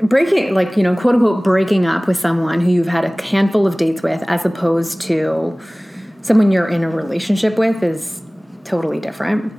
breaking like you know quote unquote breaking up with someone who you've had a handful of dates with as opposed to someone you're in a relationship with is totally different.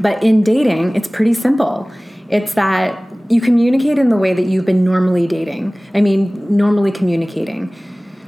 But in dating it's pretty simple. It's that you communicate in the way that you've been normally dating. I mean normally communicating.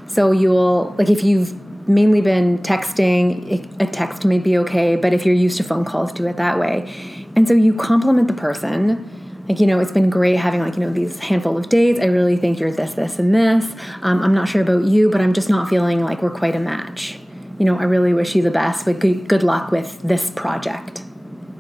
So you'll like if you've mainly been texting a text may be okay but if you're used to phone calls do it that way. And so you compliment the person. Like you know it's been great having like you know these handful of dates. I really think you're this this and this. Um, i'm not sure about you but i'm just not feeling like we're quite a match. You know i really wish you the best but good, good luck with this project.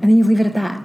And then you leave it at that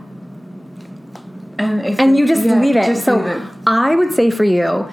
And if and you just yeah, leave it just so leave it. i would say for you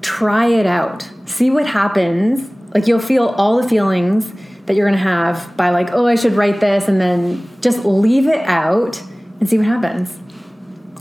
try it out see what happens like you'll feel all the feelings that you're gonna have by like oh i should write this and then just leave it out and see what happens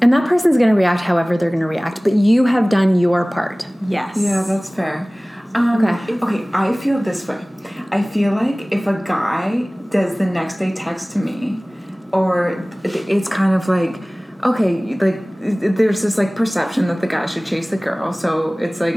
and that person's gonna react however they're gonna react but you have done your part Yes. Yeah, that's fair. Um, Okay. Okay, I feel this way. I feel like if a guy does the next day text to me, or it's kind of like, okay, like there's this like perception that the guy should chase the girl. So it's like,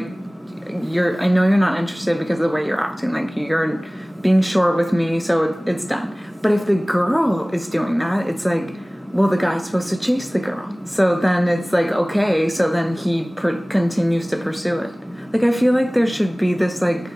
you're. I know you're not interested because of the way you're acting. Like you're being short with me, so it's done. But if the girl is doing that, it's like, well, the guy's supposed to chase the girl. So then it's like, okay, so then he per- continues to pursue it. Like, I feel like there should be this, like,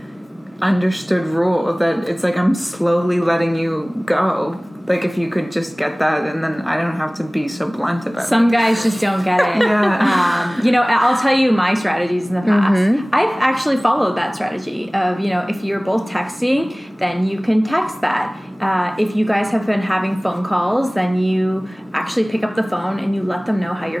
understood rule that it's like I'm slowly letting you go Like if you could just get that, and then I don't have to be so blunt about it. Some guys just don't get it. Yeah. Um, you know, I'll tell you my strategies in the past. Mm-hmm. I've actually followed that strategy of, you know, if you're both texting, then you can text that. Uh, if you guys have been having phone calls, then you actually pick up the phone and you let them know how you're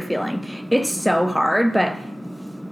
feeling. It's so hard, but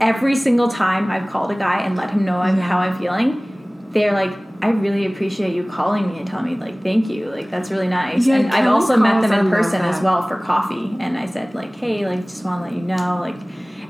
every single time I've called a guy and let him know I'm, how I'm feeling, they're like, I really appreciate you calling me and telling me like thank you. Like that's really nice. Yeah, and I've also met them in person as well for coffee. And I said like hey like just want to let you know like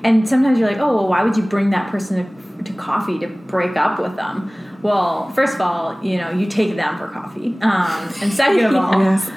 and sometimes you're like oh well why would you bring that person to, to coffee to break up with them? Well first of all you know you take them for coffee. Um, and second of all Yes.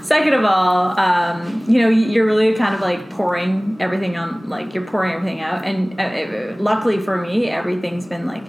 second of all um, you know you're really kind of like pouring everything on like you're pouring everything out. And uh, uh, luckily for me everything's been like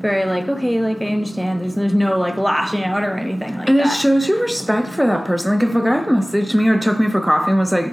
very like okay like i understand there's there's no like lashing out or anything like And that it shows you respect for that person. Like if a guy messaged me or took me for coffee and was like,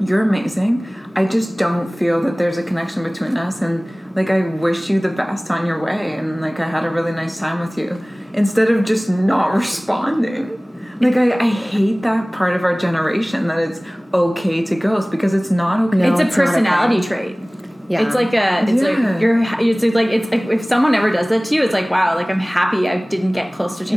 "You're amazing," I just don't feel that there's a connection between us, and like I wish you the best on your way, and like I had a really nice time with you, instead of just not responding. Like I, I hate that part of our generation that it's okay to ghost because it's not okay. No. it's a it's not okay. personality trait Yeah. It's like a, it's Yeah. like you're, it's like it's like if someone ever does that to you, it's like wow, like I'm happy I didn't get closer to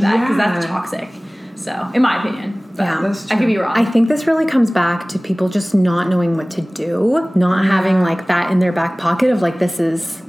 that because that's toxic. So, in my opinion, but Yeah. That's I could be wrong. I think this really comes back to people just not knowing what to do, not having like that in their back pocket of like this is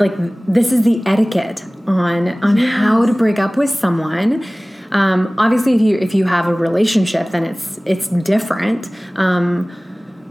like this is the etiquette on on how to break up with someone. Um, obviously, if you if you have a relationship, then it's it's different. Um,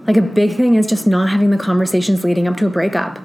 like a big thing is just not having the conversations leading up to a breakup.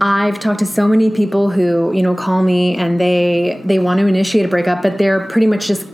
I've talked to so many people who you know call me and they they want to initiate a breakup, but they're pretty much just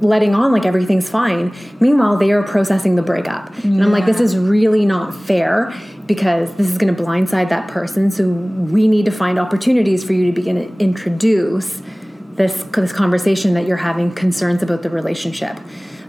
letting on like everything's fine. Meanwhile, they are processing the breakup. And I'm like, this is really not fair because this is going to blindside that person. So we need to find opportunities for you to begin to introduce this this conversation that you're having concerns about the relationship.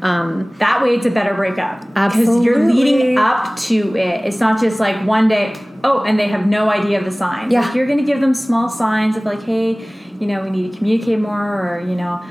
Um, that way, it's a better breakup because you're leading up to it. It's not just like one day, oh, and they have no idea of the signs. Yeah. Like, you're going to give them small signs of like, hey, you know, we need to communicate more, or you know,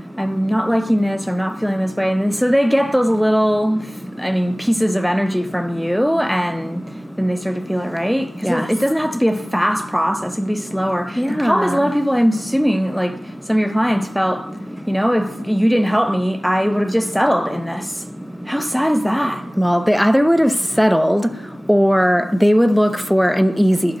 I'm not liking this, or I'm not feeling this way, and then, so they get those little, I mean, pieces of energy from you, and then they start to feel it right. Yes. it, it doesn't have to be a fast process; it can be slower. The problem is a lot of people. I'm assuming, like some of your clients felt, you know, if you didn't help me, I would have just settled in this. How sad is that? well, they either would have settled or they would look for an easy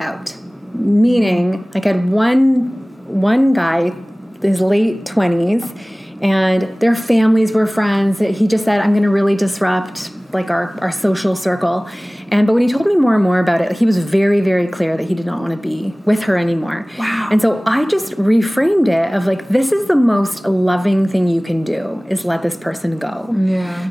out. Meaning, like I had one one guy, his late twenties, and their families were friends. He just said, "I'm going to really disrupt like our our social circle." And but when he told me more and more about it, he was very very clear that he did not want to be with her anymore. Wow. And so I just reframed it of like, this is the most loving thing you can do is let this person go Yeah.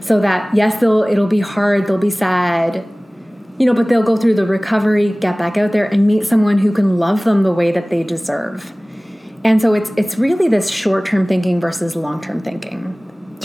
so that yes they'll it'll be hard they'll be sad you know but they'll go through the recovery get back out there and meet someone who can love them the way that they deserve and so it's it's really this short-term thinking versus long-term thinking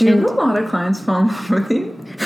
Do you have a lot of clients fall in love with you?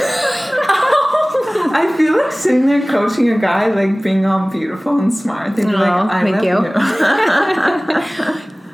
I feel like sitting there coaching a guy, like being all beautiful and smart. They'd be like, Aw, I thank love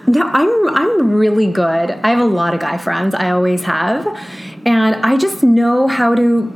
you. no i'm i'm really good i have a lot of guy friends i always have and i just know how to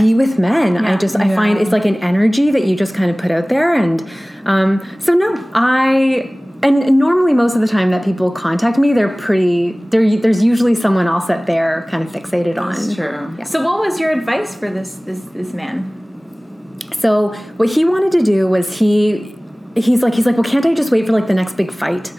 be with men i just i find it's like an energy that you just kind of put out there and um, so no i and normally most of the time that people contact me they're pretty they're, there's usually someone else that they're kind of fixated on That's true. So, what was your advice for this this this man? So what he wanted to do was he he's like he's like, well, can't I just wait for like the next big fight?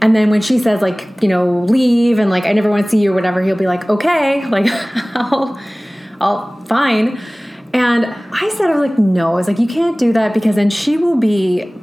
And then when she says like you know leave and like I never want to see you or whatever, he'll be like okay, like I'll I'll fine. And I said I was like no, I was like you can't do that because then she will be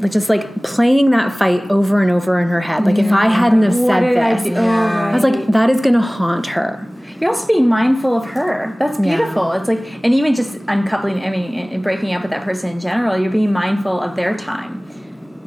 like just like playing that fight over and over in her head. Like if I hadn't have said did I this. I was like that is gonna haunt her. You're also being mindful of her. That's Yeah. beautiful. It's like, and even just uncoupling, I mean, breaking up with that person in general, you're being mindful of their time,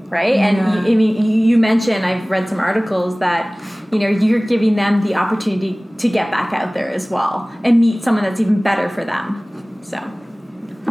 right? Yeah. And you, I mean, you, you mentioned, I've read some articles that, you know, you're giving them the opportunity to get back out there as well and meet someone that's even better for them. So,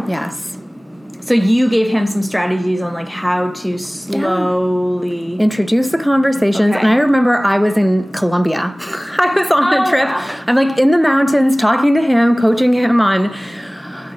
Yes. So you gave him some strategies on like how to slowly. introduce the conversations Okay. and i remember i was in colombia i was on Oh, a trip wow. i'm like in the mountains talking to him coaching him on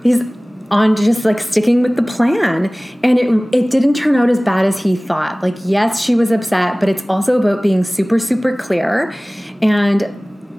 he's on just like sticking with the plan and it it didn't turn out as bad as he thought like yes she was upset but it's also about being super super clear and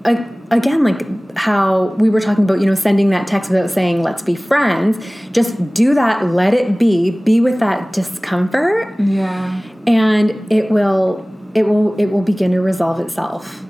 uh, again like how we were talking about you know sending that text without saying let's be friends. Just do that let it be be with that discomfort. Yeah. and it will it will it will begin to resolve itself.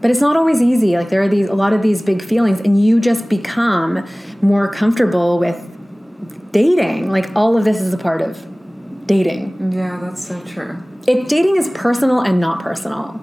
But it's not always easy. Like there are these a lot of these big feelings and you just become more comfortable with dating. Like all of this is a part of dating. Yeah, that's so true. it dating is personal and not personal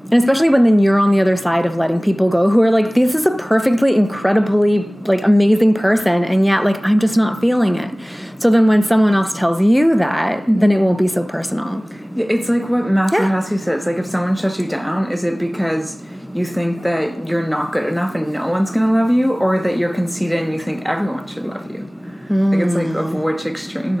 and especially when then you're on the other side of letting people go who are like this is a perfectly incredibly like amazing person and yet like i'm just not feeling it so then when someone else tells you that then it won't be so personal It's like what Matthew Yeah. Hussey says. Like, if someone shuts you down, is it because you think that you're not good enough and no one's gonna love you, or that you're conceited and you think everyone should love you? Like, it's like of which extreme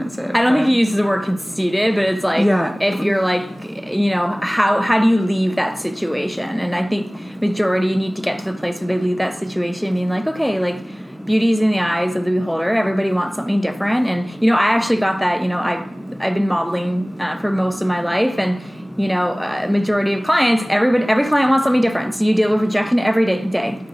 is it? I don't think he uses the word conceited, but it's like Yeah. if you're like, you know, how how do you leave that situation? And I think majority need to get to the place where they leave that situation being like, okay, like beauty is in the eyes of the beholder. Everybody wants something different, and you know, I actually got that. You know, I I've been modeling uh, for most of my life, and you know, uh, majority of clients, everybody, every client wants something different. So you deal with rejection every day. day.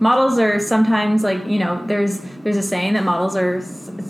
Models are sometimes like you know, there's there's a saying that models are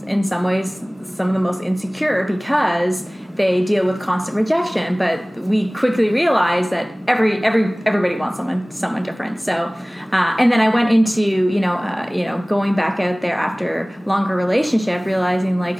in some ways some of the most insecure because they deal with constant rejection. But we quickly realize that every every everybody wants someone someone different. So. Uh, and then I went into you know uh, you know going back out there after longer relationship, realizing like,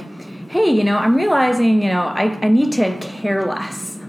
hey, you know I'm realizing you know I, I need to care less.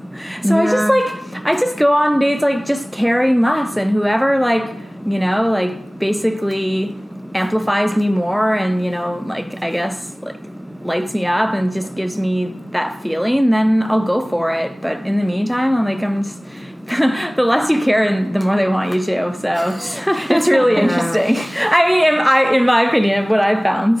So I just like I just go on dates like just caring less, and whoever like you know like basically amplifies me more, and you know like I guess like lights me up and just gives me that feeling, then I'll go for it. But in the meantime, I'm like I'm just. the less you care, and the more they want you to. So it's really interesting. I mean, in, I, in my opinion, what I found.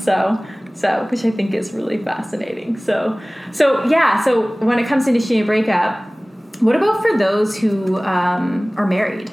So so which I think is really fascinating. So so yeah. So when it comes to initiating a breakup, what about for those who um, are married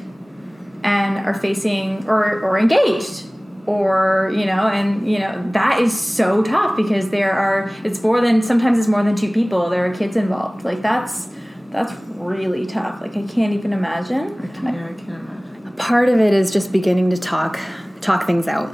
and are facing or or engaged? Or you know, and you know that is so tough because there are it's more than sometimes it's more than two people. There are kids involved. Like that's that's really tough. Like I can't even imagine. Yeah, I can't imagine. part of it is just beginning to talk talk things out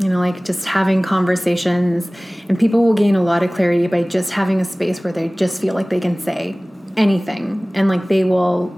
you know like just having conversations and people will gain a lot of clarity by just having a space where they just feel like they can say anything and like they will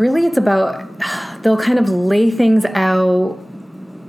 really it's about they'll kind of lay things out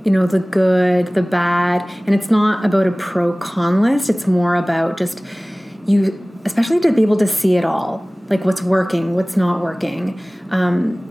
you know the good the bad and it's not about a pro con list. It's more about just you especially to be able to see it all like what's working what's not working. Um,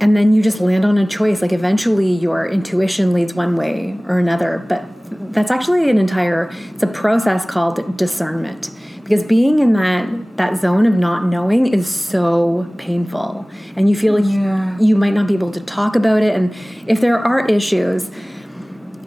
and then you just land on a choice. Like eventually your intuition leads one way or another but that's actually an entire it's a process called discernment because being in that that zone of not knowing is so painful and you feel like Yeah. you might not be able to talk about it and if there are issues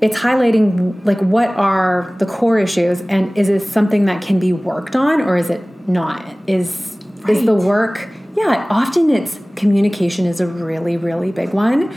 it's highlighting like what are the core issues and is it something that can be worked on or is it not is is the work yeah often it's communication is a really really big one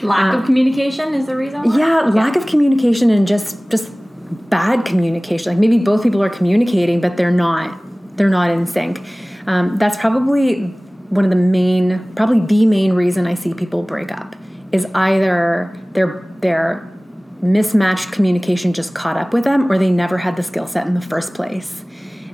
Lack Um, of communication is the reason. Why? yeah lack of communication and just just bad communication. Like maybe both people are communicating but they're not they're not in sync. Um, that's probably one of the main probably the main reason i see people break up is either their their mismatched communication just caught up with them or they never had the skill set in the first place.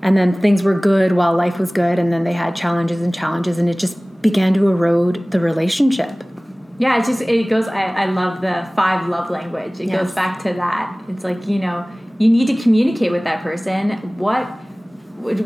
And then things were good while life was good and then they had challenges and challenges and it just began to erode the relationship Yeah, it just it goes. I, I love the five love language. It Yes. goes back to that. It's like you know you need to communicate with that person. What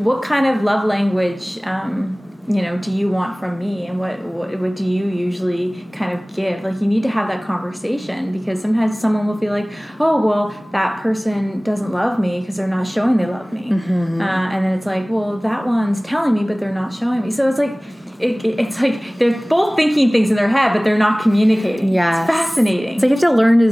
what kind of love language um, you know do you want from me, and what, what what do you usually kind of give? Like you need to have that conversation because sometimes someone will feel like, oh well, that person doesn't love me because they're not showing they love me, Mm-hmm. uh, and then it's like, well, that one's telling me, but they're not showing me. So it's like. It, it- it's like they're both thinking things in their head, but they're not communicating. Yeah, It's fascinating. So you have to learn to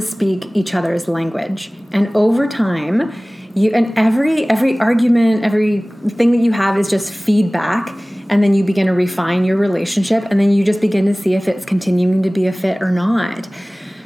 speak each other's language. And over time, you and every every argument, every thing that you have is just feedback and then you begin to refine your relationship and then you just begin to see if it's continuing to be a fit or not.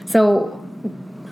So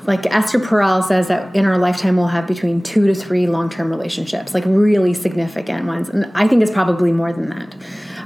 like Esther Perel says that in our lifetime we'll have between two to three long-term relationships, like really significant ones, and I think it's probably more than that.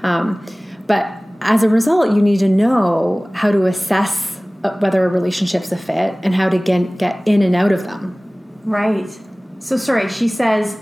Um, but as a result, you need to know how to assess uh, whether a relationship's a fit and how to get get in and out of them. Right. So sorry, she says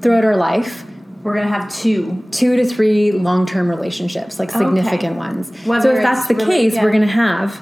throughout our life. We're gonna have two, two to three long-term relationships, like significant okay. ones. Whether so if that's the really, case, yeah. we're gonna have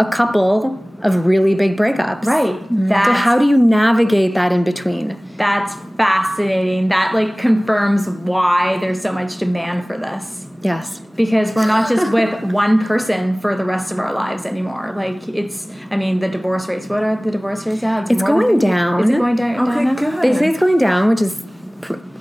a couple of really big breakups. Right. Mm-hmm. So how do you navigate that in between? That's fascinating. That like confirms why there's so much demand for this. Yes. Because we're not just with one person for the rest of our lives anymore. Like it's I mean the divorce rates. What are the divorce rates now? It's, it's going down. Is it going down? Okay, down good. They say it's going down, which is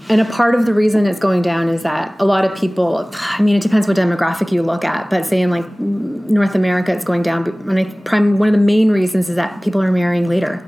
and a part of the reason it's going down is that a lot of people i mean it depends what demographic you look at but say in like north america it's going down and I, prime, one of the main reasons is that people are marrying later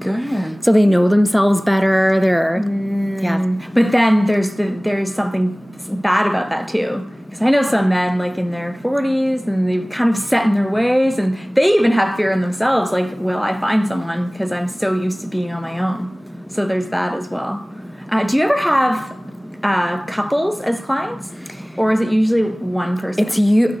good so they know themselves better they're mm. yeah but then there's the there's something bad about that too because I know some men like in their 40s and they've kind of set in their ways and they even have fear in themselves like will I find someone because I'm so used to being on my own so there's that as well uh, do you ever have uh, couples as clients, or is it usually one person? It's you.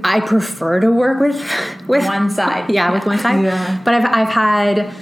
I prefer to work with with one side. Yeah, yeah. with one side. Yeah. But I've I've had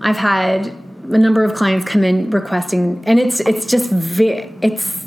I've had a number of clients come in requesting, and it's it's just it's.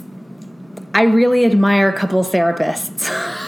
I really admire couples therapists.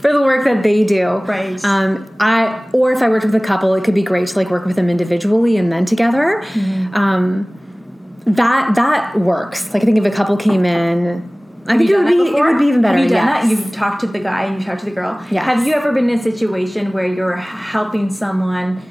for the work that they do. Right. Um, I or if I worked with a couple, it could be great to like work with them individually and then together. Mm-hmm. Um, that that works. Like I think if a couple came in, I think it would be it would be even better. Have you done yes. that? You've talked to the guy and you talked to the girl. Yes. Have you ever been in a situation where you're helping someone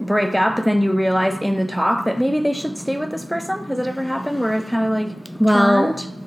break up, but then you realize in the talk that maybe they should stay with this person? Has it ever happened where it's kind of like well, turned?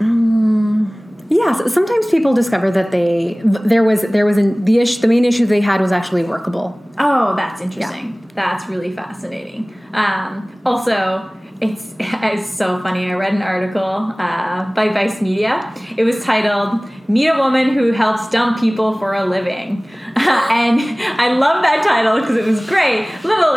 Um, Yes, sometimes people discover that they there was there was an, the issue the main issue they had was actually workable. Oh, that's interesting. Yeah. That's really fascinating. Um, also, it's, it's so funny. I read an article uh, by Vice Media. It was titled "Meet a Woman Who Helps Dump People for a Living," and I love that title because it was great, little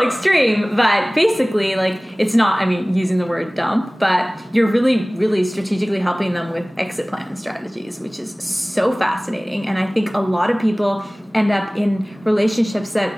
extreme, but basically, like it's not. I mean, using the word dump, but you're really, really strategically helping them with exit plan strategies, which is so fascinating. And I think a lot of people end up in relationships that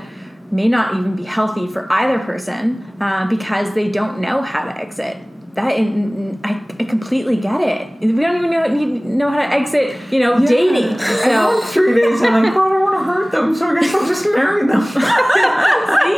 may not even be healthy for either person uh, because they don't know how to exit. That I, I completely get it. We don't even know need, know how to exit, you know, yeah. dating. So three days, I'm like, oh, I don't want to hurt them, so I guess I'll just marry them. see,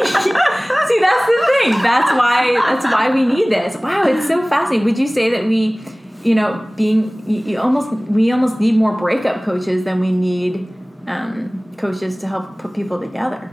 see, that's the thing. That's why that's why we need this. Wow, it's so fascinating. Would you say that we, you know, being you, you almost we almost need more breakup coaches than we need um, coaches to help put people together?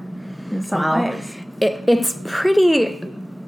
In some wow. ways. It, it's pretty.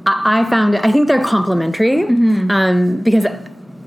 I, I, found it. I think they're complementary mm-hmm. um, because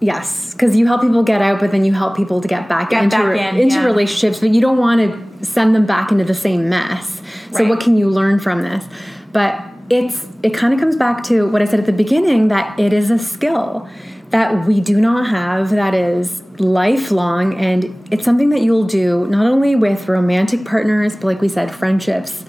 yes, because you help people get out, but then you help people to get back get into back in, into yeah. relationships. But you don't want to send them back into the same mess. So right. what can you learn from this? But it's it kind of comes back to what I said at the beginning that it is a skill that we do not have that is lifelong and it's something that you'll do not only with romantic partners but like we said friendships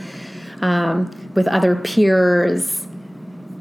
um, with other peers.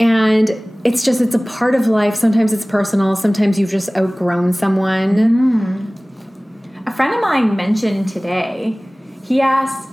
And it's just, it's a part of life. Sometimes it's personal, sometimes you've just outgrown someone. Mm. A friend of mine mentioned today, he asked,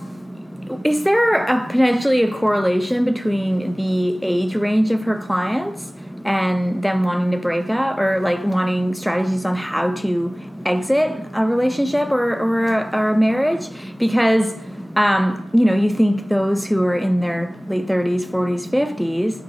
is there a potentially a correlation between the age range of her clients and them wanting to break up or like wanting strategies on how to exit a relationship or, or, or a marriage? Because um, you know, you think those who are in their late 30s, 40s, 50s,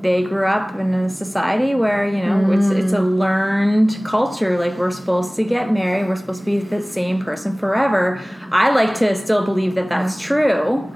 they grew up in a society where you know mm. it's it's a mm. learned culture. Like we're supposed to get married, we're supposed to be the same person forever. I like to still believe that that's true,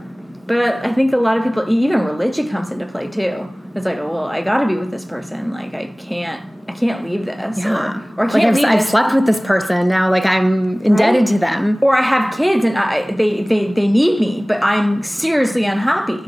but I think a lot of people, even religion, comes into play too. It's like, oh, well, I got to be with this person. Like I can't I can't leave this. Yeah. Or, or I can't like I've, I've slept with this person now. Like I'm indebted right? to them. Or I have kids and I, they, they, they need me, but I'm seriously unhappy.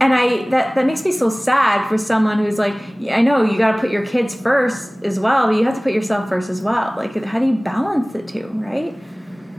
and I that that makes me so sad for someone who's like, yeah, I know you got to put your kids first as well, but you have to put yourself first as well. Like, how do you balance the two, right?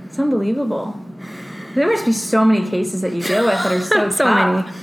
It's unbelievable. There must be so many cases that you deal with that are so so tough. many.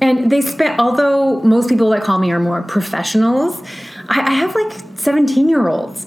And they spent, although most people that call me are more professionals, I, I have like 17 year olds.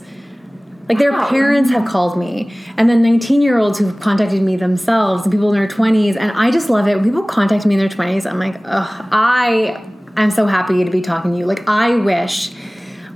Like their Wow. parents have called me, and then 19 year olds who've contacted me themselves, and people in their 20s. And I just love it. When people contact me in their 20s, I'm like, ugh, I am so happy to be talking to you. Like, I wish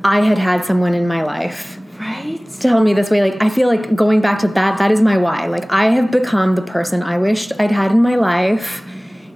I had had someone in my life Right? tell me this way like i feel like going back to that that is my why like i have become the person i wished i'd had in my life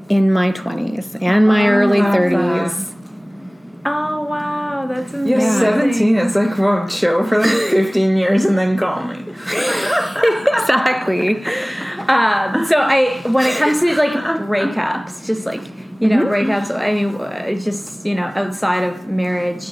in my 20s and my early 30s Oh wow, that's amazing. Yeah, 17 is like, well, chill for like 15 years and then call me. exactly Um, so I, when it comes to like breakups, just like you know breakups. I mean, just you know outside of marriage.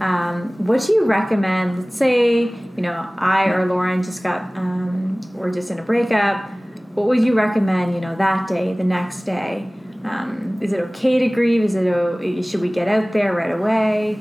Um, what do you recommend? Let's say you know I or Lauren just got um, we're just in a breakup. What would you recommend? You know that day, the next day. Um, is it okay to grieve? Is it should we get out there right away?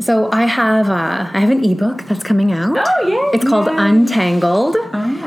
So i have uh, i have an ebook that's coming out Oh yeah, it's called untangled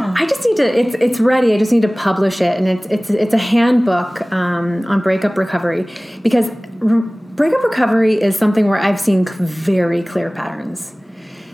Oh. I just need to. It's it's ready. I just need to publish it, and it's it's it's a handbook um, on breakup recovery because r- breakup recovery is something where I've seen very clear patterns.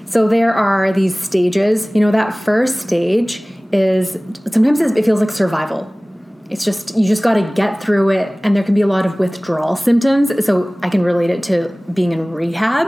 So there are these stages. You know, that first stage is sometimes it feels like survival. It's just you just got to get through it, and there can be a lot of withdrawal symptoms. So I can relate it to being in rehab,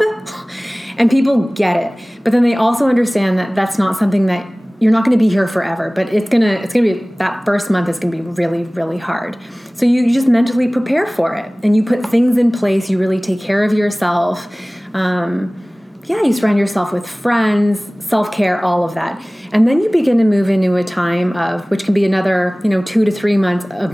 and people get it. But then they also understand that that's not something that you're not going to be here forever. But it's gonna it's gonna be that first month is gonna be really really hard. So you, you just mentally prepare for it, and you put things in place. You really take care of yourself. Um, yeah, you surround yourself with friends, self care, all of that. And then you begin to move into a time of, which can be another, you know, two to three months of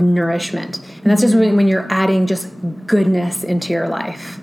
nourishment. And that's just mm-hmm. when, when you're adding just goodness into your life.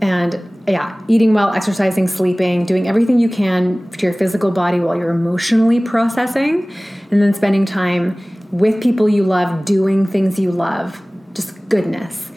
And yeah, eating well, exercising, sleeping, doing everything you can to your physical body while you're emotionally processing, and then spending time with people you love, doing things you love, just goodness.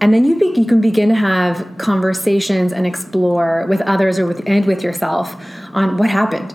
And then you, be, you can begin to have conversations and explore with others or with and with yourself on what happened.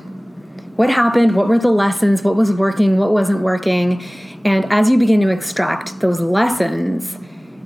What happened? What were the lessons? What was working? What wasn't working? And as you begin to extract those lessons,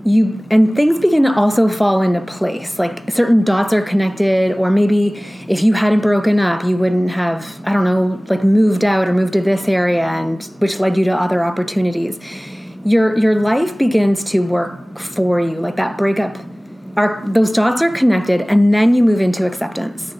you and things begin to also fall into place like certain dots are connected or maybe if you hadn't broken up you wouldn't have i don't know like moved out or moved to this area and which led you to other opportunities your your life begins to work for you like that breakup are those dots are connected and then you move into acceptance.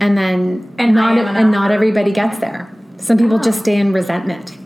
And then And not an and not everybody gets there. Some people just stay in resentment.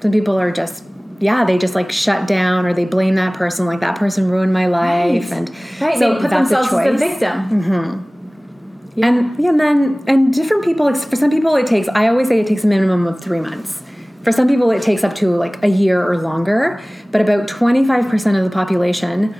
Some people are just yeah they just like shut down or they blame that person like that person ruined my life and Right, so they put themselves as the victim. Mm-hmm. and yeah and then and different people for some people it takes i always say it takes a minimum of three months for some people it takes up to like a year or longer but about 25% of the population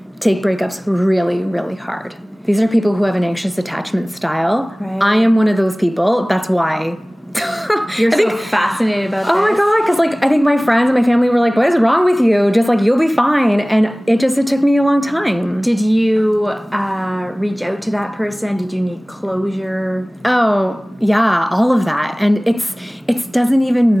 take breakups really really hard. These are people who have an anxious attachment style. Right. i am one of those people. That's why You're I so think- fascinated about Oh my god! Because like I think my friends and my family were like, "What is wrong with you?" Just like you'll be fine, and it just it took me a long time. Did you uh, reach out to that person? Did you need closure? Oh yeah, all of that, and it's it doesn't even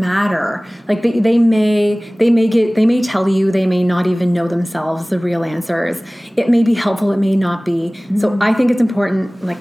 matter. Like they, they may they may get they may tell you they may not even know themselves the real answers. It may be helpful, it may not be. So I think it's important. Like,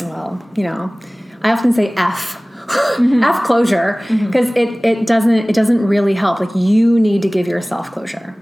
well, you know, I often say F. F closure because it, it doesn't it doesn't really help like you need to give yourself closure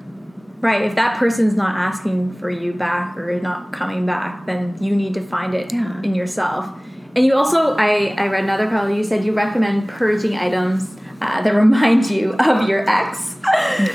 Right. If that person's not asking for you back or not coming back, then you need to find it Yeah. in yourself. And you also, I, I read another article. You said you recommend purging items uh, that remind you of your ex.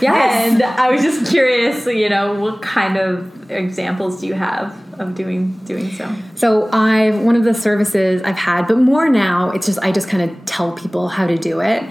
Yes. And I was just curious, you know, what kind of examples do you have of doing doing so? So I've one of the services I've had, but more now. It's just I just kind of tell people how to do it.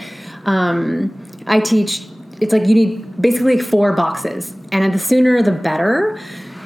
Um, I teach. It's like you need basically four boxes, and the sooner the better.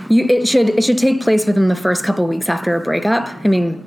You it should it should take place within the first couple weeks after a breakup. I mean,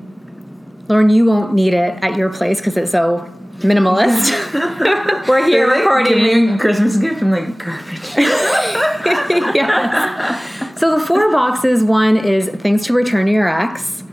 Lauren, you won't need it at your place because it's so minimalist. We're here They, like, recording. Give me a Christmas gift. I'm like garbage. yes. So the four boxes one is things to return to your ex,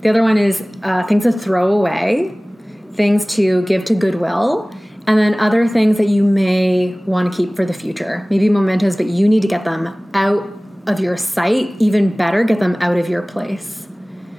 the other one is uh, things to throw away, things to give to Goodwill, and then other things that you may want to keep for the future. Maybe mementos, but you need to get them out of your sight. Even better, get them out of your place.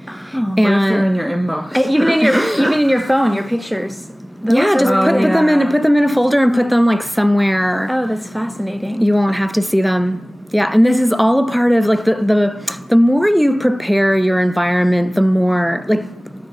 if they're in your inbox? Uh, even in your even in your phone, your pictures. Those yeah, just Oh, put, put them in put them in a folder and put them like somewhere Oh, that's fascinating. you won't have to see them yeah and this is all a part of like the the the more you prepare your environment the more like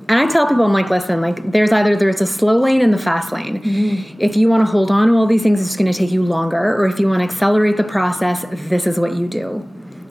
and i tell people i'm like listen like there's either there's a slow lane and the fast lane mm-hmm. if you want to hold on to all these things it's going to take you longer or if you want to accelerate the process this is what you do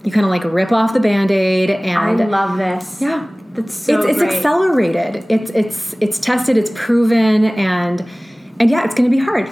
you kind of like rip off the band-aid and I love this. yeah That's so it's it's accelerated. It's it's it's tested. It's proven, and and yeah, it's going to be hard.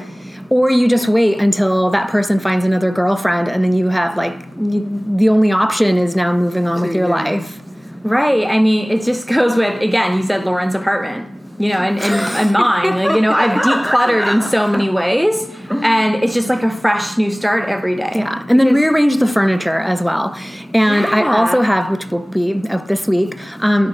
Or you just wait until that person finds another girlfriend, and then you have like you, the only option is now moving on with your life. Right. I mean, it just goes with again. You said Lauren's apartment, you know, and and, and mine. Like you know, I've decluttered in so many ways, and it's just like a fresh new start every day. Yeah, and then rearrange the furniture as well. And I also have, which will be out this week, um,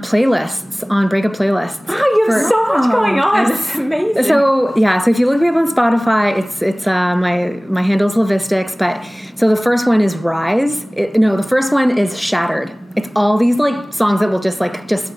playlists on breakup playlists. Wow, you have for- so much going on. Oh, It's amazing. So yeah, so if you look me up on Spotify, it's it's uh, my my handle's Lovistics, but so the first one is Rise. It, no, the first one is Shattered. It's all these like songs that will just like just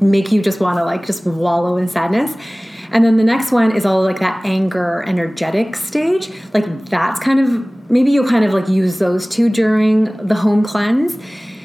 make you just want to like just wallow in sadness. And then the next one is all like that anger energetic stage. Like that's kind of maybe you'll kind of like use those two during the home cleanse.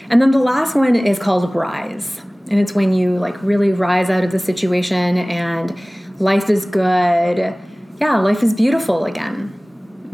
And then the last one is called Rise. And it's when you like really rise out of the situation and life is good. Yeah, life is beautiful again.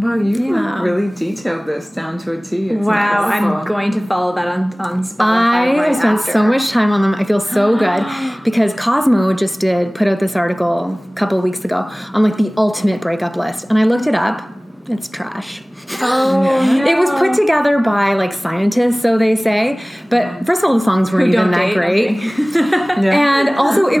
Wow, you Yeah. really detailed this down to a T. It's wow, I'm going to follow that on on Spotify. I right have spent after. so much time on them. I feel so good because Cosmo just did put out this article a couple weeks ago on like the ultimate breakup list, and I looked it up. It's trash. Oh, no. It was put together by like scientists, so they say. But first of all, the songs weren't even that great. Yeah. And also, it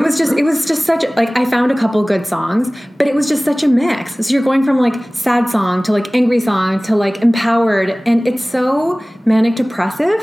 was just it was just such like I found a couple good songs, but it was just such a mix. So you're going from like sad song to like angry song to like empowered, and it's so manic depressive.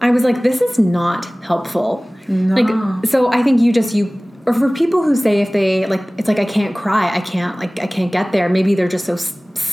I was like, this is not helpful. Like, so I think you just you or for people who say if they like it's like I can't cry, I can't like I can't get there. Maybe they're just so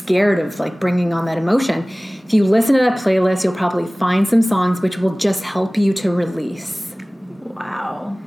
scared of like bringing on that emotion. If you listen to that playlist, you'll probably find some songs which will just help you to release. wow.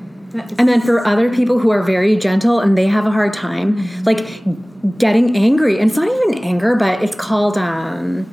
And then for other people who are very gentle and they have a hard time, like getting angry, and it's not even anger, but it's called um,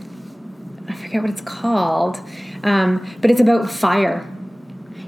I forget what it's called, um, but it's about fire.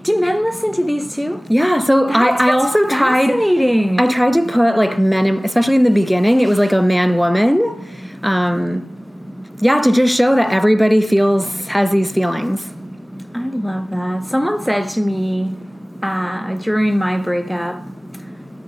do men listen to these too? Yeah, so That's I, I also tried. I tried to put like men, in, especially in the beginning. It was like a man woman. Um, yeah, to just show that everybody feels has these feelings. I love that. Someone said to me uh, during my breakup,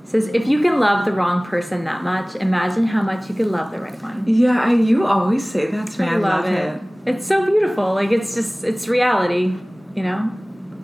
says if you can love the wrong person that much, imagine how much you could love the right one. Yeah, I, you always say that to me. I, love, it. It's so beautiful. Like it's just it's reality, you know.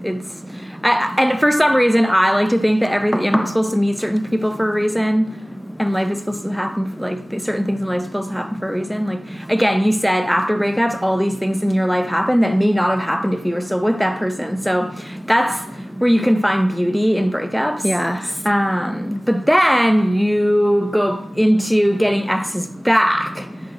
It's I, and for some reason I like to think that everything I'm supposed to meet certain people for a reason. And life is supposed to happen, like certain things in life are supposed to happen for a reason. Like again, you said after breakups, all these things in your life happen that may not have happened if you were still with that person. So that's where you can find beauty in breakups. Yes. Um, but then you go into getting exes back.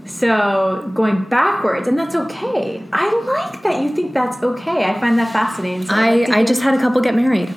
So going backwards, and that's okay. I like that you think that's okay. I find that fascinating. So I'd I like to I hear- just had a couple get married.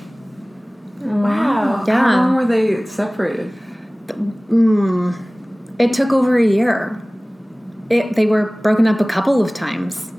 wow. Yeah. How long were they separated? Hmm. It took over a year. It, they were broken up a couple of times.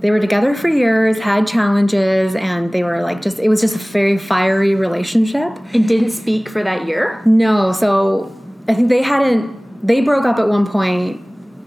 They were together for years, had challenges, and they were like just, it was just a very fiery relationship. And didn't speak for that year. No, so I think they hadn't, they broke up at one point.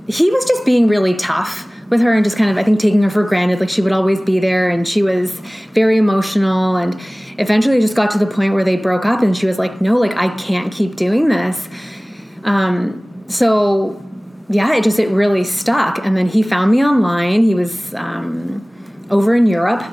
He was just being really tough with her and just kind of, I think, taking her for granted. Like she would always be there, and she was very emotional. And eventually just got to the point where they broke up, and she was like, no, like I can't keep doing this. Um, so yeah, it just it really stuck. And then he found me online. He was um, over in Europe,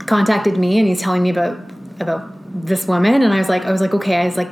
contacted me, and he's telling me about about this woman. And I was like, I was like, okay. I was like,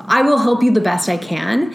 I I will help you the best I can.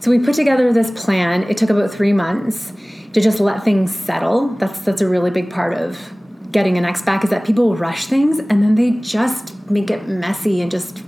So we put together this plan. It took about three months to just let things settle. That's that's a really big part of getting an ex back is that people rush things and then they just make it messy and just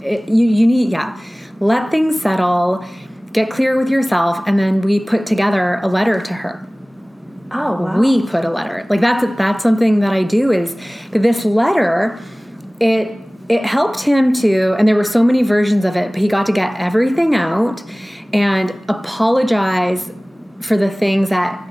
it, you you need yeah let things settle get clear with yourself and then we put together a letter to her Oh, wow. we put a letter like that's that's something that i do is this letter it it helped him to and there were so many versions of it but he got to get everything out and apologize for the things that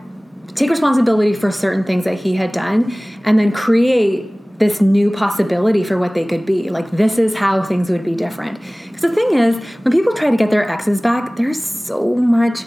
take responsibility for certain things that he had done and then create this new possibility for what they could be like this is how things would be different because the thing is when people try to get their exes back there's so much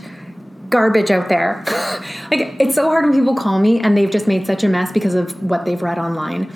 garbage out there. like it's so hard when people call me and they've just made such a mess because of what they've read online.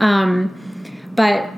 Um, but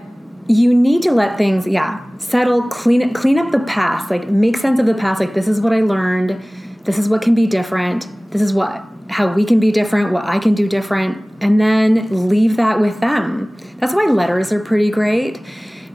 you need to let things, yeah, settle, clean clean up the past. Like make sense of the past. Like this is what I learned. This is what can be different. This is what how we can be different, what I can do different, and then leave that with them. That's why letters are pretty great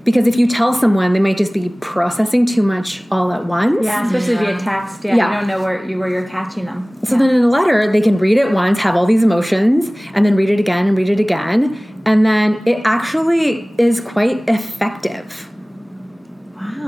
because if you tell someone they might just be processing too much all at once Yeah, especially via text. Yeah, Yeah. you don't know where you where you're catching them. so then in a letter they can read it once have all these emotions and then read it again and read it again and then it actually is quite effective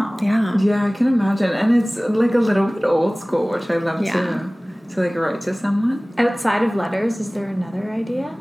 Wow. yeah Yeah, I can imagine. And it's like a little bit old school, which I love Yeah. too. To like write to someone. Outside of letters, is there another idea?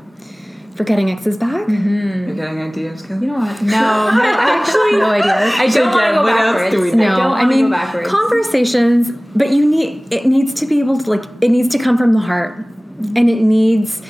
for getting exes back mm-hmm. You're getting ideas, Kelly? You know what? No, no. I actually no idea I don't So want to again, go what else backwards. do we I do? no want i mean to go backwards. conversations but you need it needs to be able to like it needs to come from the heart and it needs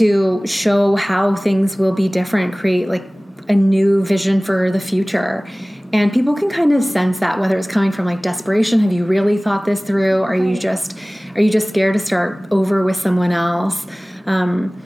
to show how things will be different create like a new vision for the future and people can kind of sense that whether it's coming from like desperation have you really thought this through? Are you just are you just scared to start over with someone else? Um,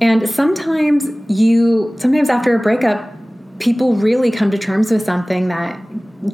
and sometimes you sometimes after a breakup people really come to terms with something that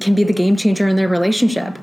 can be the game changer in their relationship.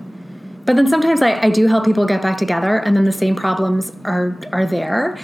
But then sometimes I, I do help people get back together and then the same problems are are there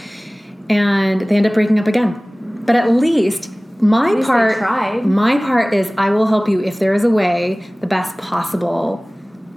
and they end up breaking up again. But at least my part tried. my part is i will help you if there is a way the best possible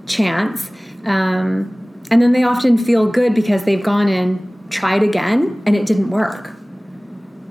chance um, and then they often feel good because they've gone in tried again and it didn't work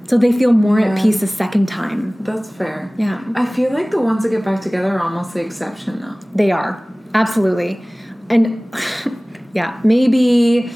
so they feel more at peace a second time That's fair. yeah I feel like the ones that get back together are almost the exception though. They are. Absolutely. And yeah, maybe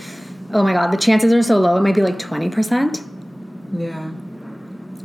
oh my god, the chances are so low. It might be like 20%. Yeah.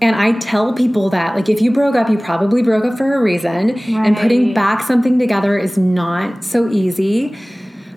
And I tell people that like if you broke up, you probably broke up for a reason and putting back something together is not so easy.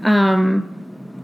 Um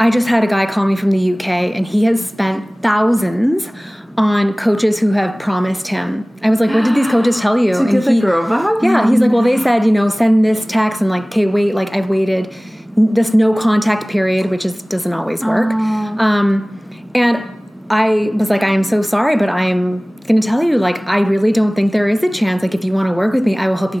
I just had a guy call me from the UK and he has spent thousands on coaches who have promised him. I was like, what did these coaches tell you? To And get the girl back? Yeah, he's like, well, they said, you know, send this text and like, okay, wait, like I've waited this no contact period, which is doesn't always work. Um, and I was like, I am so sorry, but I'm going to tell you, like, I really don't think there is a chance. Like, if you want to work with me, I will help you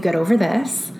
get over this.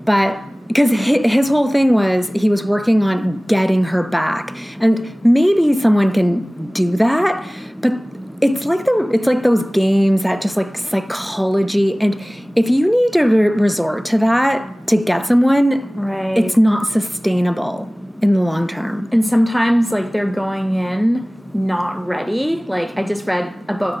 But because his whole thing was he was working on getting her back, and maybe someone can do that, but it's like the it's like those games that just like psychology and if you need to re- resort to that to get someone Right. it's not sustainable in the long term and sometimes like they're going in not ready. Like I just read a book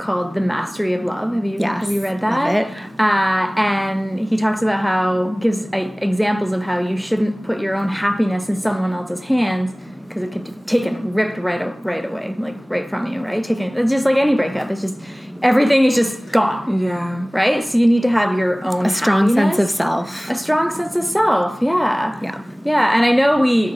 called The Mastery of Love. Have you Yes, have you read that? it. Uh, and he talks about how gives uh, examples of how you shouldn't put your own happiness in someone else's hands because it could be taken ripped right right away, like right from you, right? Taken it's just like any breakup. It's just everything is just gone, Yeah. right? So you need to have your own a strong sense of self a strong sense of self. Yeah. yeah Yeah, and I know we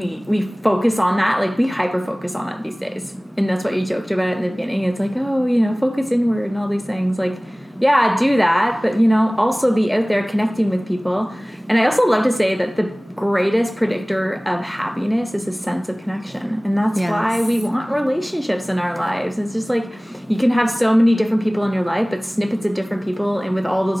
we we focus on that, like we hyper focus on that these days, and that's what you joked about in the beginning. It's like, oh, you know, focus inward and all these things. Like, yeah, do that, but you know, also be out there connecting with people. And I also love to say that the greatest predictor of happiness is a sense of connection, and that's Yes. why we want relationships in our lives. It's just like you can have so many different people in your life, but snippets of different people, and with all those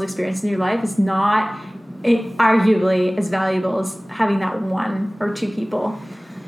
experiences in your life, is not it, arguably as valuable as having that one or two people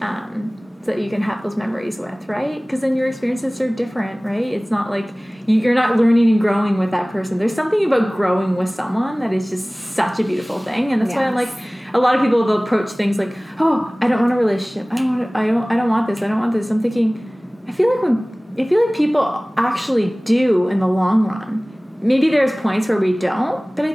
um, so that you can have those memories with, right? Because then your experiences are different, right? It's not like you, you're not learning and growing with that person. There's something about growing with someone that is just such a beautiful thing, and that's why I'm like, a lot of people will approach things like, "Oh, I don't want a relationship. I don't want. To, I don't. I don't want this. I don't want this." I'm thinking, I feel like when I feel like people actually do in the long run. Maybe there's points where we don't, but I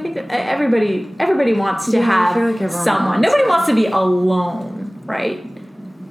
think that everybody everybody wants to Yeah, have like someone. wants Nobody it. wants to be alone, right?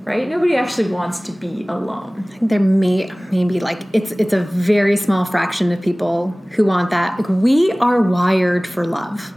Right? Nobody actually wants to be alone. there may maybe like it's it's a very small fraction of people who want that. Like we are wired for love.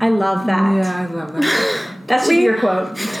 I love that. Yeah, I love that. That's should be your quote.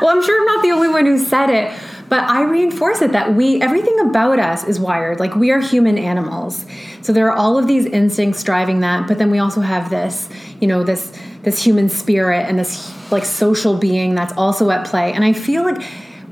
Well, I'm sure I'm not the only one who said it, but I reinforce it that we everything about us is wired. Like we are human animals. So there are all of these instincts driving that, but then we also have this, you know, this this human spirit and this like social being that's also at play. And I feel like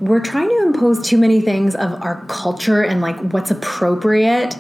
we're trying to impose too many things of our culture and like what's appropriate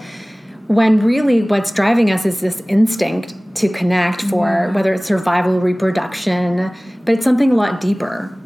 when really what's driving us is this instinct to connect for whether it's survival, reproduction, but it's something a lot deeper.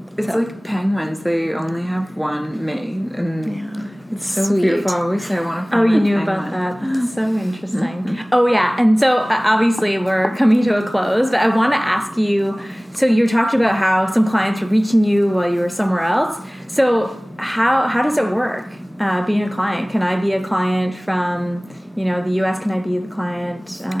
It's like penguins. They only have one mate, and yeah. it's so Sweet. beautiful. I always say I want to. Oh, you knew about that. That's so interesting. Oh, yeah. And so uh, obviously we're coming to a close, but I want to ask you so you talked about how some clients were reaching you while you were somewhere else. So, how, how does it work uh, being a client? Can I be a client from you know the US? Can I be the client um,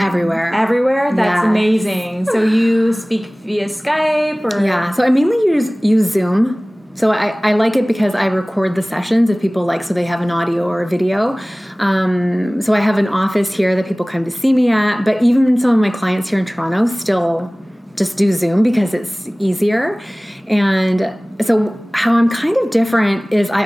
Everywhere. Everywhere. That's Yeah. amazing. So you speak via Skype or Yeah, so I mainly use use Zoom. So I, I like it because I record the sessions if people like, so they have an audio or a video. Um, so I have an office here that people come to see me at, but even some of my clients here in Toronto still just do Zoom because it's easier. And so how I'm kind of different is I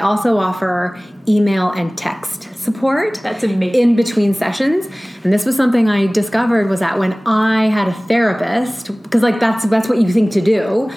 also offer email and text support That's amazing. in between sessions and this was something i discovered was that when i had a therapist because like that's that's what you think to do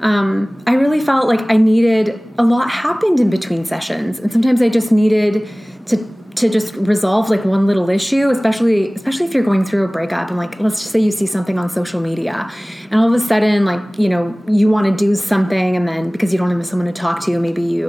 um, i really felt like i needed a lot happened in between sessions and sometimes i just needed to to just resolve like one little issue especially especially if you're going through a breakup and like let's just say you see something on social media and all of a sudden like you know you want to do something and then because you don't have someone to talk to maybe you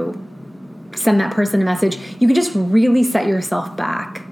send that person a message, you could just really set yourself back.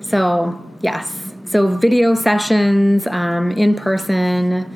So, yes. So, video sessions, um, in person,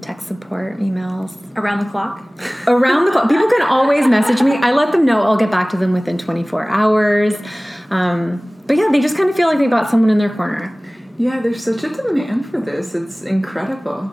text support, emails. around the clock. Around the clock. People can always message me. I let them know I'll get back to them within 24 hours. Um, but yeah, they just kind of feel like they've got someone in their corner. Yeah, there's such a demand for this. It's incredible.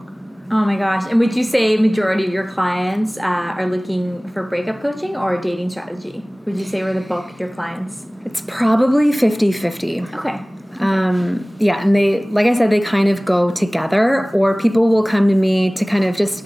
Oh my gosh. And would you say majority of your clients uh, are looking for breakup coaching or dating strategy? Would you say we're the bulk of your clients? It's probably 50 50. Okay. Um, yeah, and they, like I said, they kind of go together, or people will come to me to kind of just.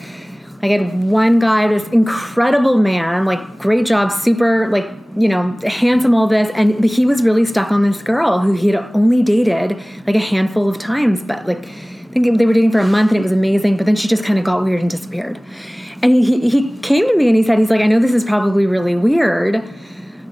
Like, I had one guy, this incredible man, like great job, super, like you know, handsome, all this, and but he was really stuck on this girl who he had only dated like a handful of times, but like I think they were dating for a month and it was amazing, but then she just kind of got weird and disappeared. And he, he came to me and he said, he's like, I know this is probably really weird,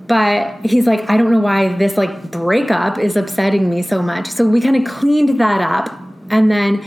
but he's like i don't know why this like breakup is upsetting me so much. So we kind of cleaned that up and then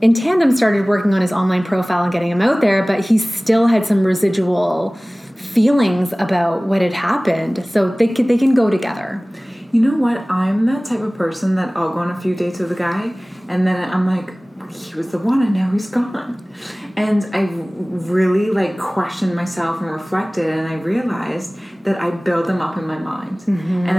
in tandem started working on his online profile and getting him out there but he still had some residual feelings about what had happened. So they can, they can go together You know what? I'm that type of person that I'll go on a few dates with a guy, and then I'm like, he was the one, and now he's gone. And I really like questioned myself and reflected, and I realized that I build them up in my mind, mm-hmm. and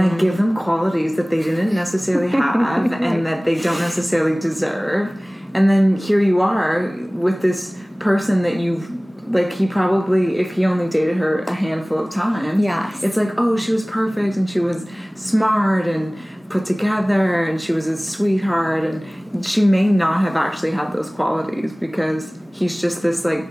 I give them qualities that they didn't necessarily have, and that they don't necessarily deserve. And then here you are with this person that you've like he probably if he only dated her a handful of times Yes. it's like oh she was perfect and she was smart and put together and she was a sweetheart and she may not have actually had those qualities because he's just this like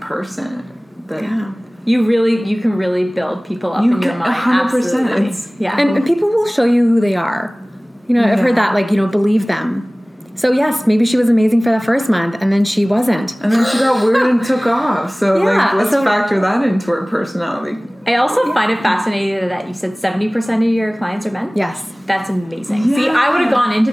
person that yeah You really, you can really build people up You in your mind. 100%. Absolutely. Yeah. and, and people will show you who they are you know i've heard that like you know believe them so yes maybe she was amazing for that first month and then she wasn't and then she got weird and took off so Yeah, like let's so- factor that into her personality I also find it fascinating that you said 70% of your clients are men. yes That's amazing. See, I would have gone into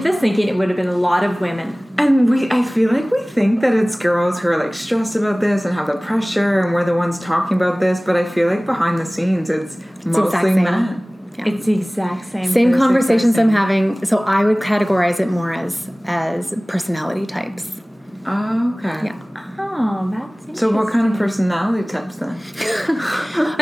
this thinking it would have been a lot of women. And we, I feel like we think that it's girls who are like stressed about this and have the pressure, and we're the ones talking about this. But I feel like behind the scenes, it's the mostly men. Yeah. It's the exact same. same conversations i'm having so i would categorize it more as as personality types Oh, okay. yeah Oh, that's So, what kind of personality types then? I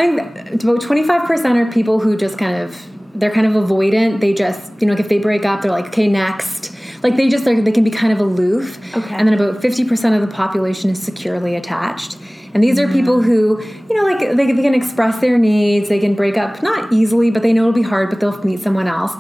think about 25% are people who just kind of they're kind of avoidant. They just, you know, like if they break up, they're like, okay, next. Like they just they can be kind of aloof. Okay. And then about 50% of the population is securely attached. And these are people mm-hmm. who, you know, like they, they can express their needs, they can break up not easily, but they know it'll be hard, but they'll meet someone else.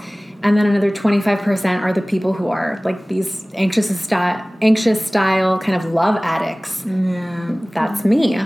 And then another 25% are the people who are like these anxious style, anxious style kind of love addicts. Yeah. That's me.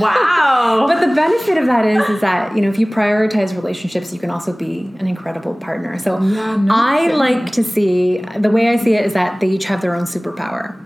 Wow. But the benefit of that is, is that you know if you prioritize relationships, you can also be an incredible partner. So Yeah, no I kidding. like to see the way I see it is that they each have their own superpower.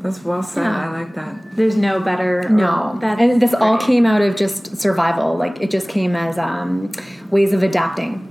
That's well said. Yeah. I like that. There's no better. No, that's and this all came out of just survival. Like it just came as um, ways of adapting.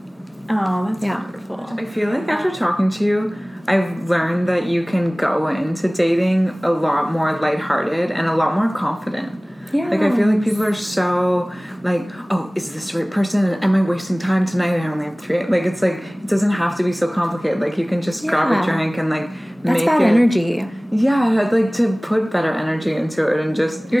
Oh, that's Yeah. wonderful. I feel like after talking to you, I've learned that you can go into dating a lot more lighthearted and a lot more confident. Yeah. Like I feel like people are so like, oh, is this the right person? Am I wasting time tonight? I only have three. Like it's like it doesn't have to be so complicated. Like you can just grab a drink and like That's make bad it. energy. Yeah, I'd like to put better energy into it and just You're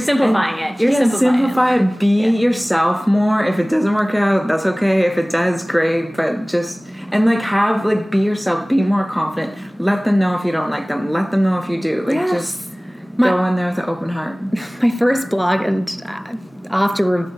simplifying it. You're yeah, simplifying simplify it. Be Yeah. yourself more. If it doesn't work out, that's okay. If it does, great. But just and like have like be yourself. Be more confident. Let them know if you don't like them. Let them know if you do. Like Yes. just My- go in there with an open heart. my first blog, and uh, I'll have to re-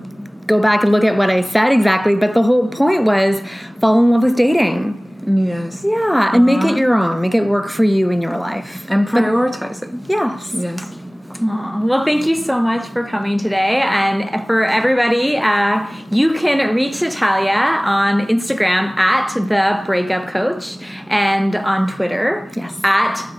go back and look at what I said exactly. But the whole point was fall in love with dating. Yes. Yeah, and make Uh-huh. it your own. Make it work for you in your life. And prioritize it. Yes. Yes. Aw, Well, thank you so much for coming today. And for everybody, uh, you can reach Natalia on Instagram at the Breakup Coach and on Twitter Yes. at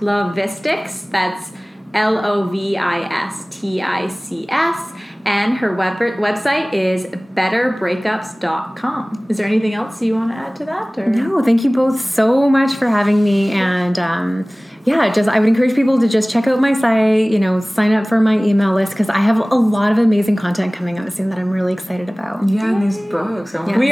Lovistics. That's L O V I S T I C S. And her web- website is betterbreakups.com. Is there anything else you want to add to that? Or? No, thank you both so much for having me. And um, yeah, just I would encourage people to just check out my site, you know, sign up for my email list because I have a lot of amazing content coming out soon that I'm really excited about. Yeah, and these books. Oh I want We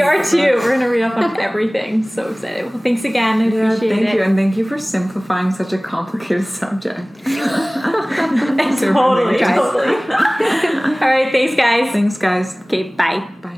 are too. We're going to read up on everything. So excited. Well, thanks again. I Yeah, appreciate thank it. you, and thank you for simplifying such a complicated subject. totally, guys. totally. All right, thanks, guys. Thanks, guys. Okay, bye. bye.